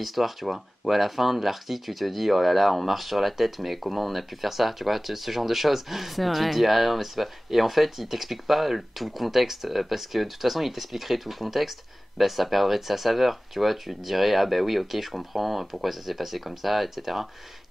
histoire, tu vois ou à la fin de l'article, tu te dis, oh là là, on marche sur la tête, mais comment on a pu faire ça, tu vois, ce genre de choses. tu te dis, ah non, mais c'est pas. Et en fait, il t'explique pas tout le contexte, euh, parce que de toute façon, il t'expliquerait tout le contexte, bah, ça perdrait de sa saveur, tu vois, tu te dirais, ah bah oui, ok, je comprends pourquoi ça s'est passé comme ça, etc.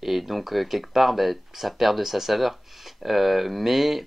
Et donc, euh, quelque part, bah, ça perd de sa saveur. Euh, mais.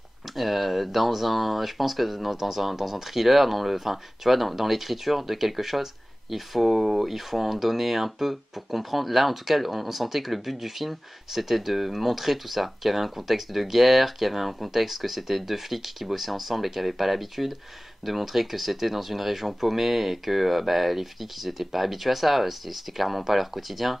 dans un, je pense que dans, un, dans un thriller, dans le, enfin, tu vois, dans, dans l'écriture de quelque chose, il faut, il faut en donner un peu pour comprendre. Là, en tout cas, on, sentait que le but du film, c'était de montrer tout ça, qu'il y avait un contexte de guerre, qu'il y avait un contexte que c'était deux flics qui bossaient ensemble et qui n'avaient pas l'habitude, de montrer que c'était dans une région paumée et que euh, bah, les flics, ils n'étaient pas habitués à ça, c'était clairement pas leur quotidien.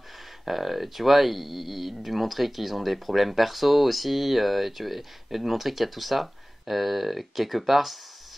Euh, tu vois, de montrer qu'ils ont des problèmes perso aussi, euh, de montrer qu'il y a tout ça. quelque part,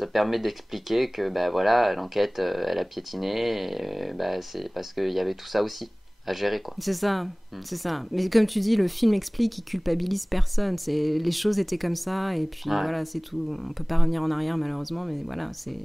ça permet d'expliquer que bah, voilà, l'enquête, euh, elle a piétiné, et, bah, c'est parce qu'il y avait tout ça aussi à gérer. quoi. C'est ça, hmm. c'est ça. Mais comme tu dis, le film explique, il culpabilise personne. C'est Les choses étaient comme ça, et puis voilà, c'est tout. On peut pas revenir en arrière, malheureusement, mais voilà, c'est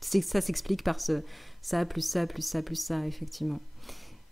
ça s'explique par ce, ça, plus ça, plus ça, plus ça, effectivement.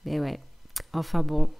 Mais ouais, enfin bon,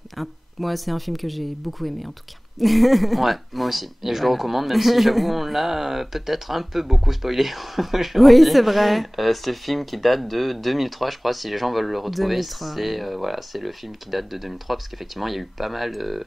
moi, c'est un film que j'ai beaucoup aimé en tout cas. ouais, moi aussi. Et je le recommande, même si j'avoue, on l'a euh, peut-être un peu beaucoup spoilé. oui, c'est vrai. Euh, c'est le film qui date de 2003, je crois, si les gens veulent le retrouver. C'est euh, voilà, c'est le film qui date de 2003, parce qu'effectivement, il y a eu pas mal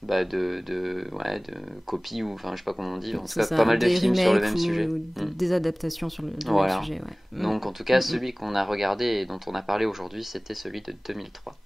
bah, de, de, ouais, de copies, ou enfin, je sais pas comment on dit, en tout cas, pas mal de films sur le même sujet. Mm. Des adaptations sur le, même sujet, ouais. Donc, en tout cas, mm. celui qu'on a regardé et dont on a parlé aujourd'hui, c'était celui de 2003.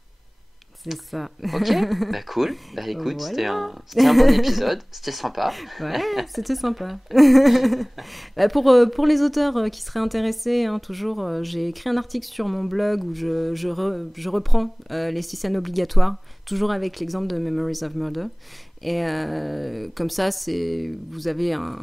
C'est ça. Ok, bah cool. Bah écoute, c'était un, un, bon épisode, c'était sympa. Ouais, c'était sympa. bah pour, euh, pour les auteurs euh, qui seraient intéressés, hein, toujours, euh, j'ai écrit un article sur mon blog où je, je, je reprends les six scènes obligatoires, toujours avec l'exemple de Memories of Murder. Et comme ça, c'est vous avez un,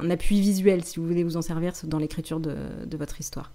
un, appui visuel si vous voulez vous en servir dans l'écriture de, de votre histoire.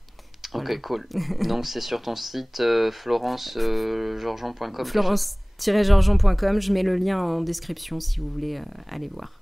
Ok, cool. Donc c'est sur ton site euh, florence-georgeon.com. Euh, Florence-georgeon.com. Je mets le lien en description si vous voulez euh, aller voir.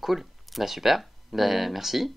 Cool. Bah super. Bah, merci.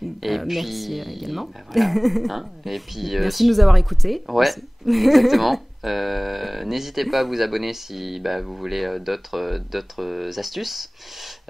Et puis... Merci également. Bah, hein. Et puis, merci de nous avoir écoutés. Ouais, exactement. Euh, n'hésitez pas à vous abonner si bah, vous voulez euh, d'autres, d'autres astuces.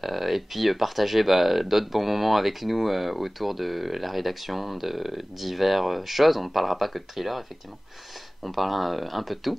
Euh, et puis partager bah, d'autres bons moments avec nous autour de la rédaction de diverses choses. On ne parlera pas que de thriller, effectivement. On parlera un peu de tout.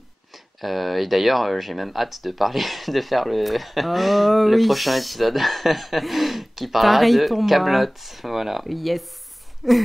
et d'ailleurs, j'ai même hâte de parler, de faire le, oh le prochain épisode qui parlera de Camelot. Voilà. Yes.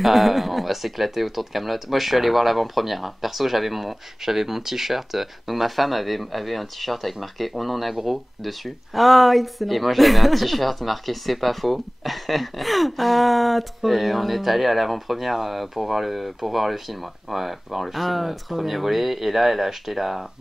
Ah, on va s'éclater autour de Camelot. Moi, je suis allé ah. voir l'avant-première. Hein. Perso, j'avais mon, j'avais mon t-shirt. Donc, ma femme avait, avait un t-shirt avec marqué "On en a gros" dessus. Ah, excellent. Et moi, j'avais un t-shirt marqué "C'est pas faux". ah, trop Et on est allé à l'avant-première euh, pour voir le, pour voir le film. Ouais, ouais voir le ah, film, premier volet. Et là, elle a acheté la,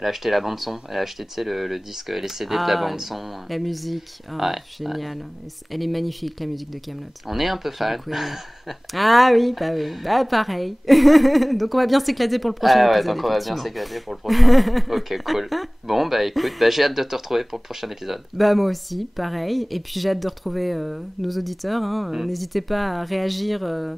elle a acheté la bande son, elle a acheté tu sais, le, le, disque, les CD de la ah, bande son. La musique, ah, génial. Elle est magnifique la musique de Camelot. On est un peu fan. ah oui, bah oui, bah pareil. donc on va bien s'éclater pour le prochain ah, épisode. donc on va bien s'éclater pour le prochain. ok, cool. Bon bah écoute, bah, j'ai hâte de te retrouver pour le prochain épisode. Bah moi aussi, pareil. Et puis j'ai hâte de retrouver euh, nos auditeurs. Hein. Mm. N'hésitez pas à réagir. Euh,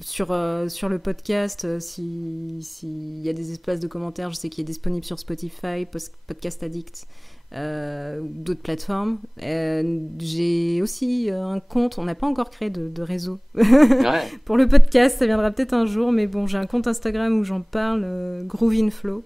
sur, euh, sur le podcast, euh, s'il y a des espaces de commentaires, je sais qu'il est disponible sur Spotify, Podcast Addict, euh, d'autres plateformes. J'ai aussi un compte, on n'a pas encore créé de, réseau pour le podcast, ça viendra peut-être un jour, mais bon, j'ai un compte Instagram où j'en parle, Groovin Flow.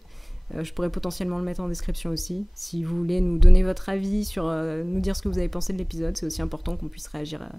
je pourrais potentiellement le mettre en description aussi. Si vous voulez nous donner votre avis, sur, nous dire ce que vous avez pensé de l'épisode, c'est aussi important qu'on puisse réagir à,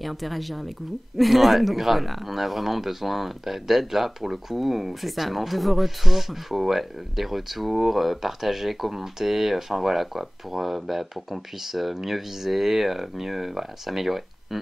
et interagir avec vous. Ouais, grave. On a vraiment besoin bah, d'aide là pour le coup. Effectivement, ça, de vos retours. Faut ouais, des retours, euh, partager, commenter, enfin voilà quoi, pour, euh, bah, pour qu'on puisse euh, mieux viser, mieux voilà, s'améliorer. Mm.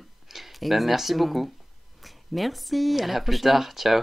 Bah, merci beaucoup. Merci, à la à plus tard, ciao.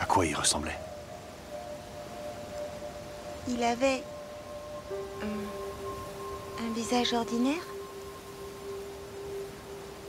À quoi il ressemblait? Il avait un visage ordinaire?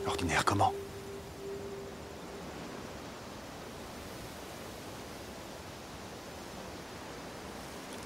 Ordinaire comment?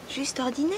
Juste ordinaire?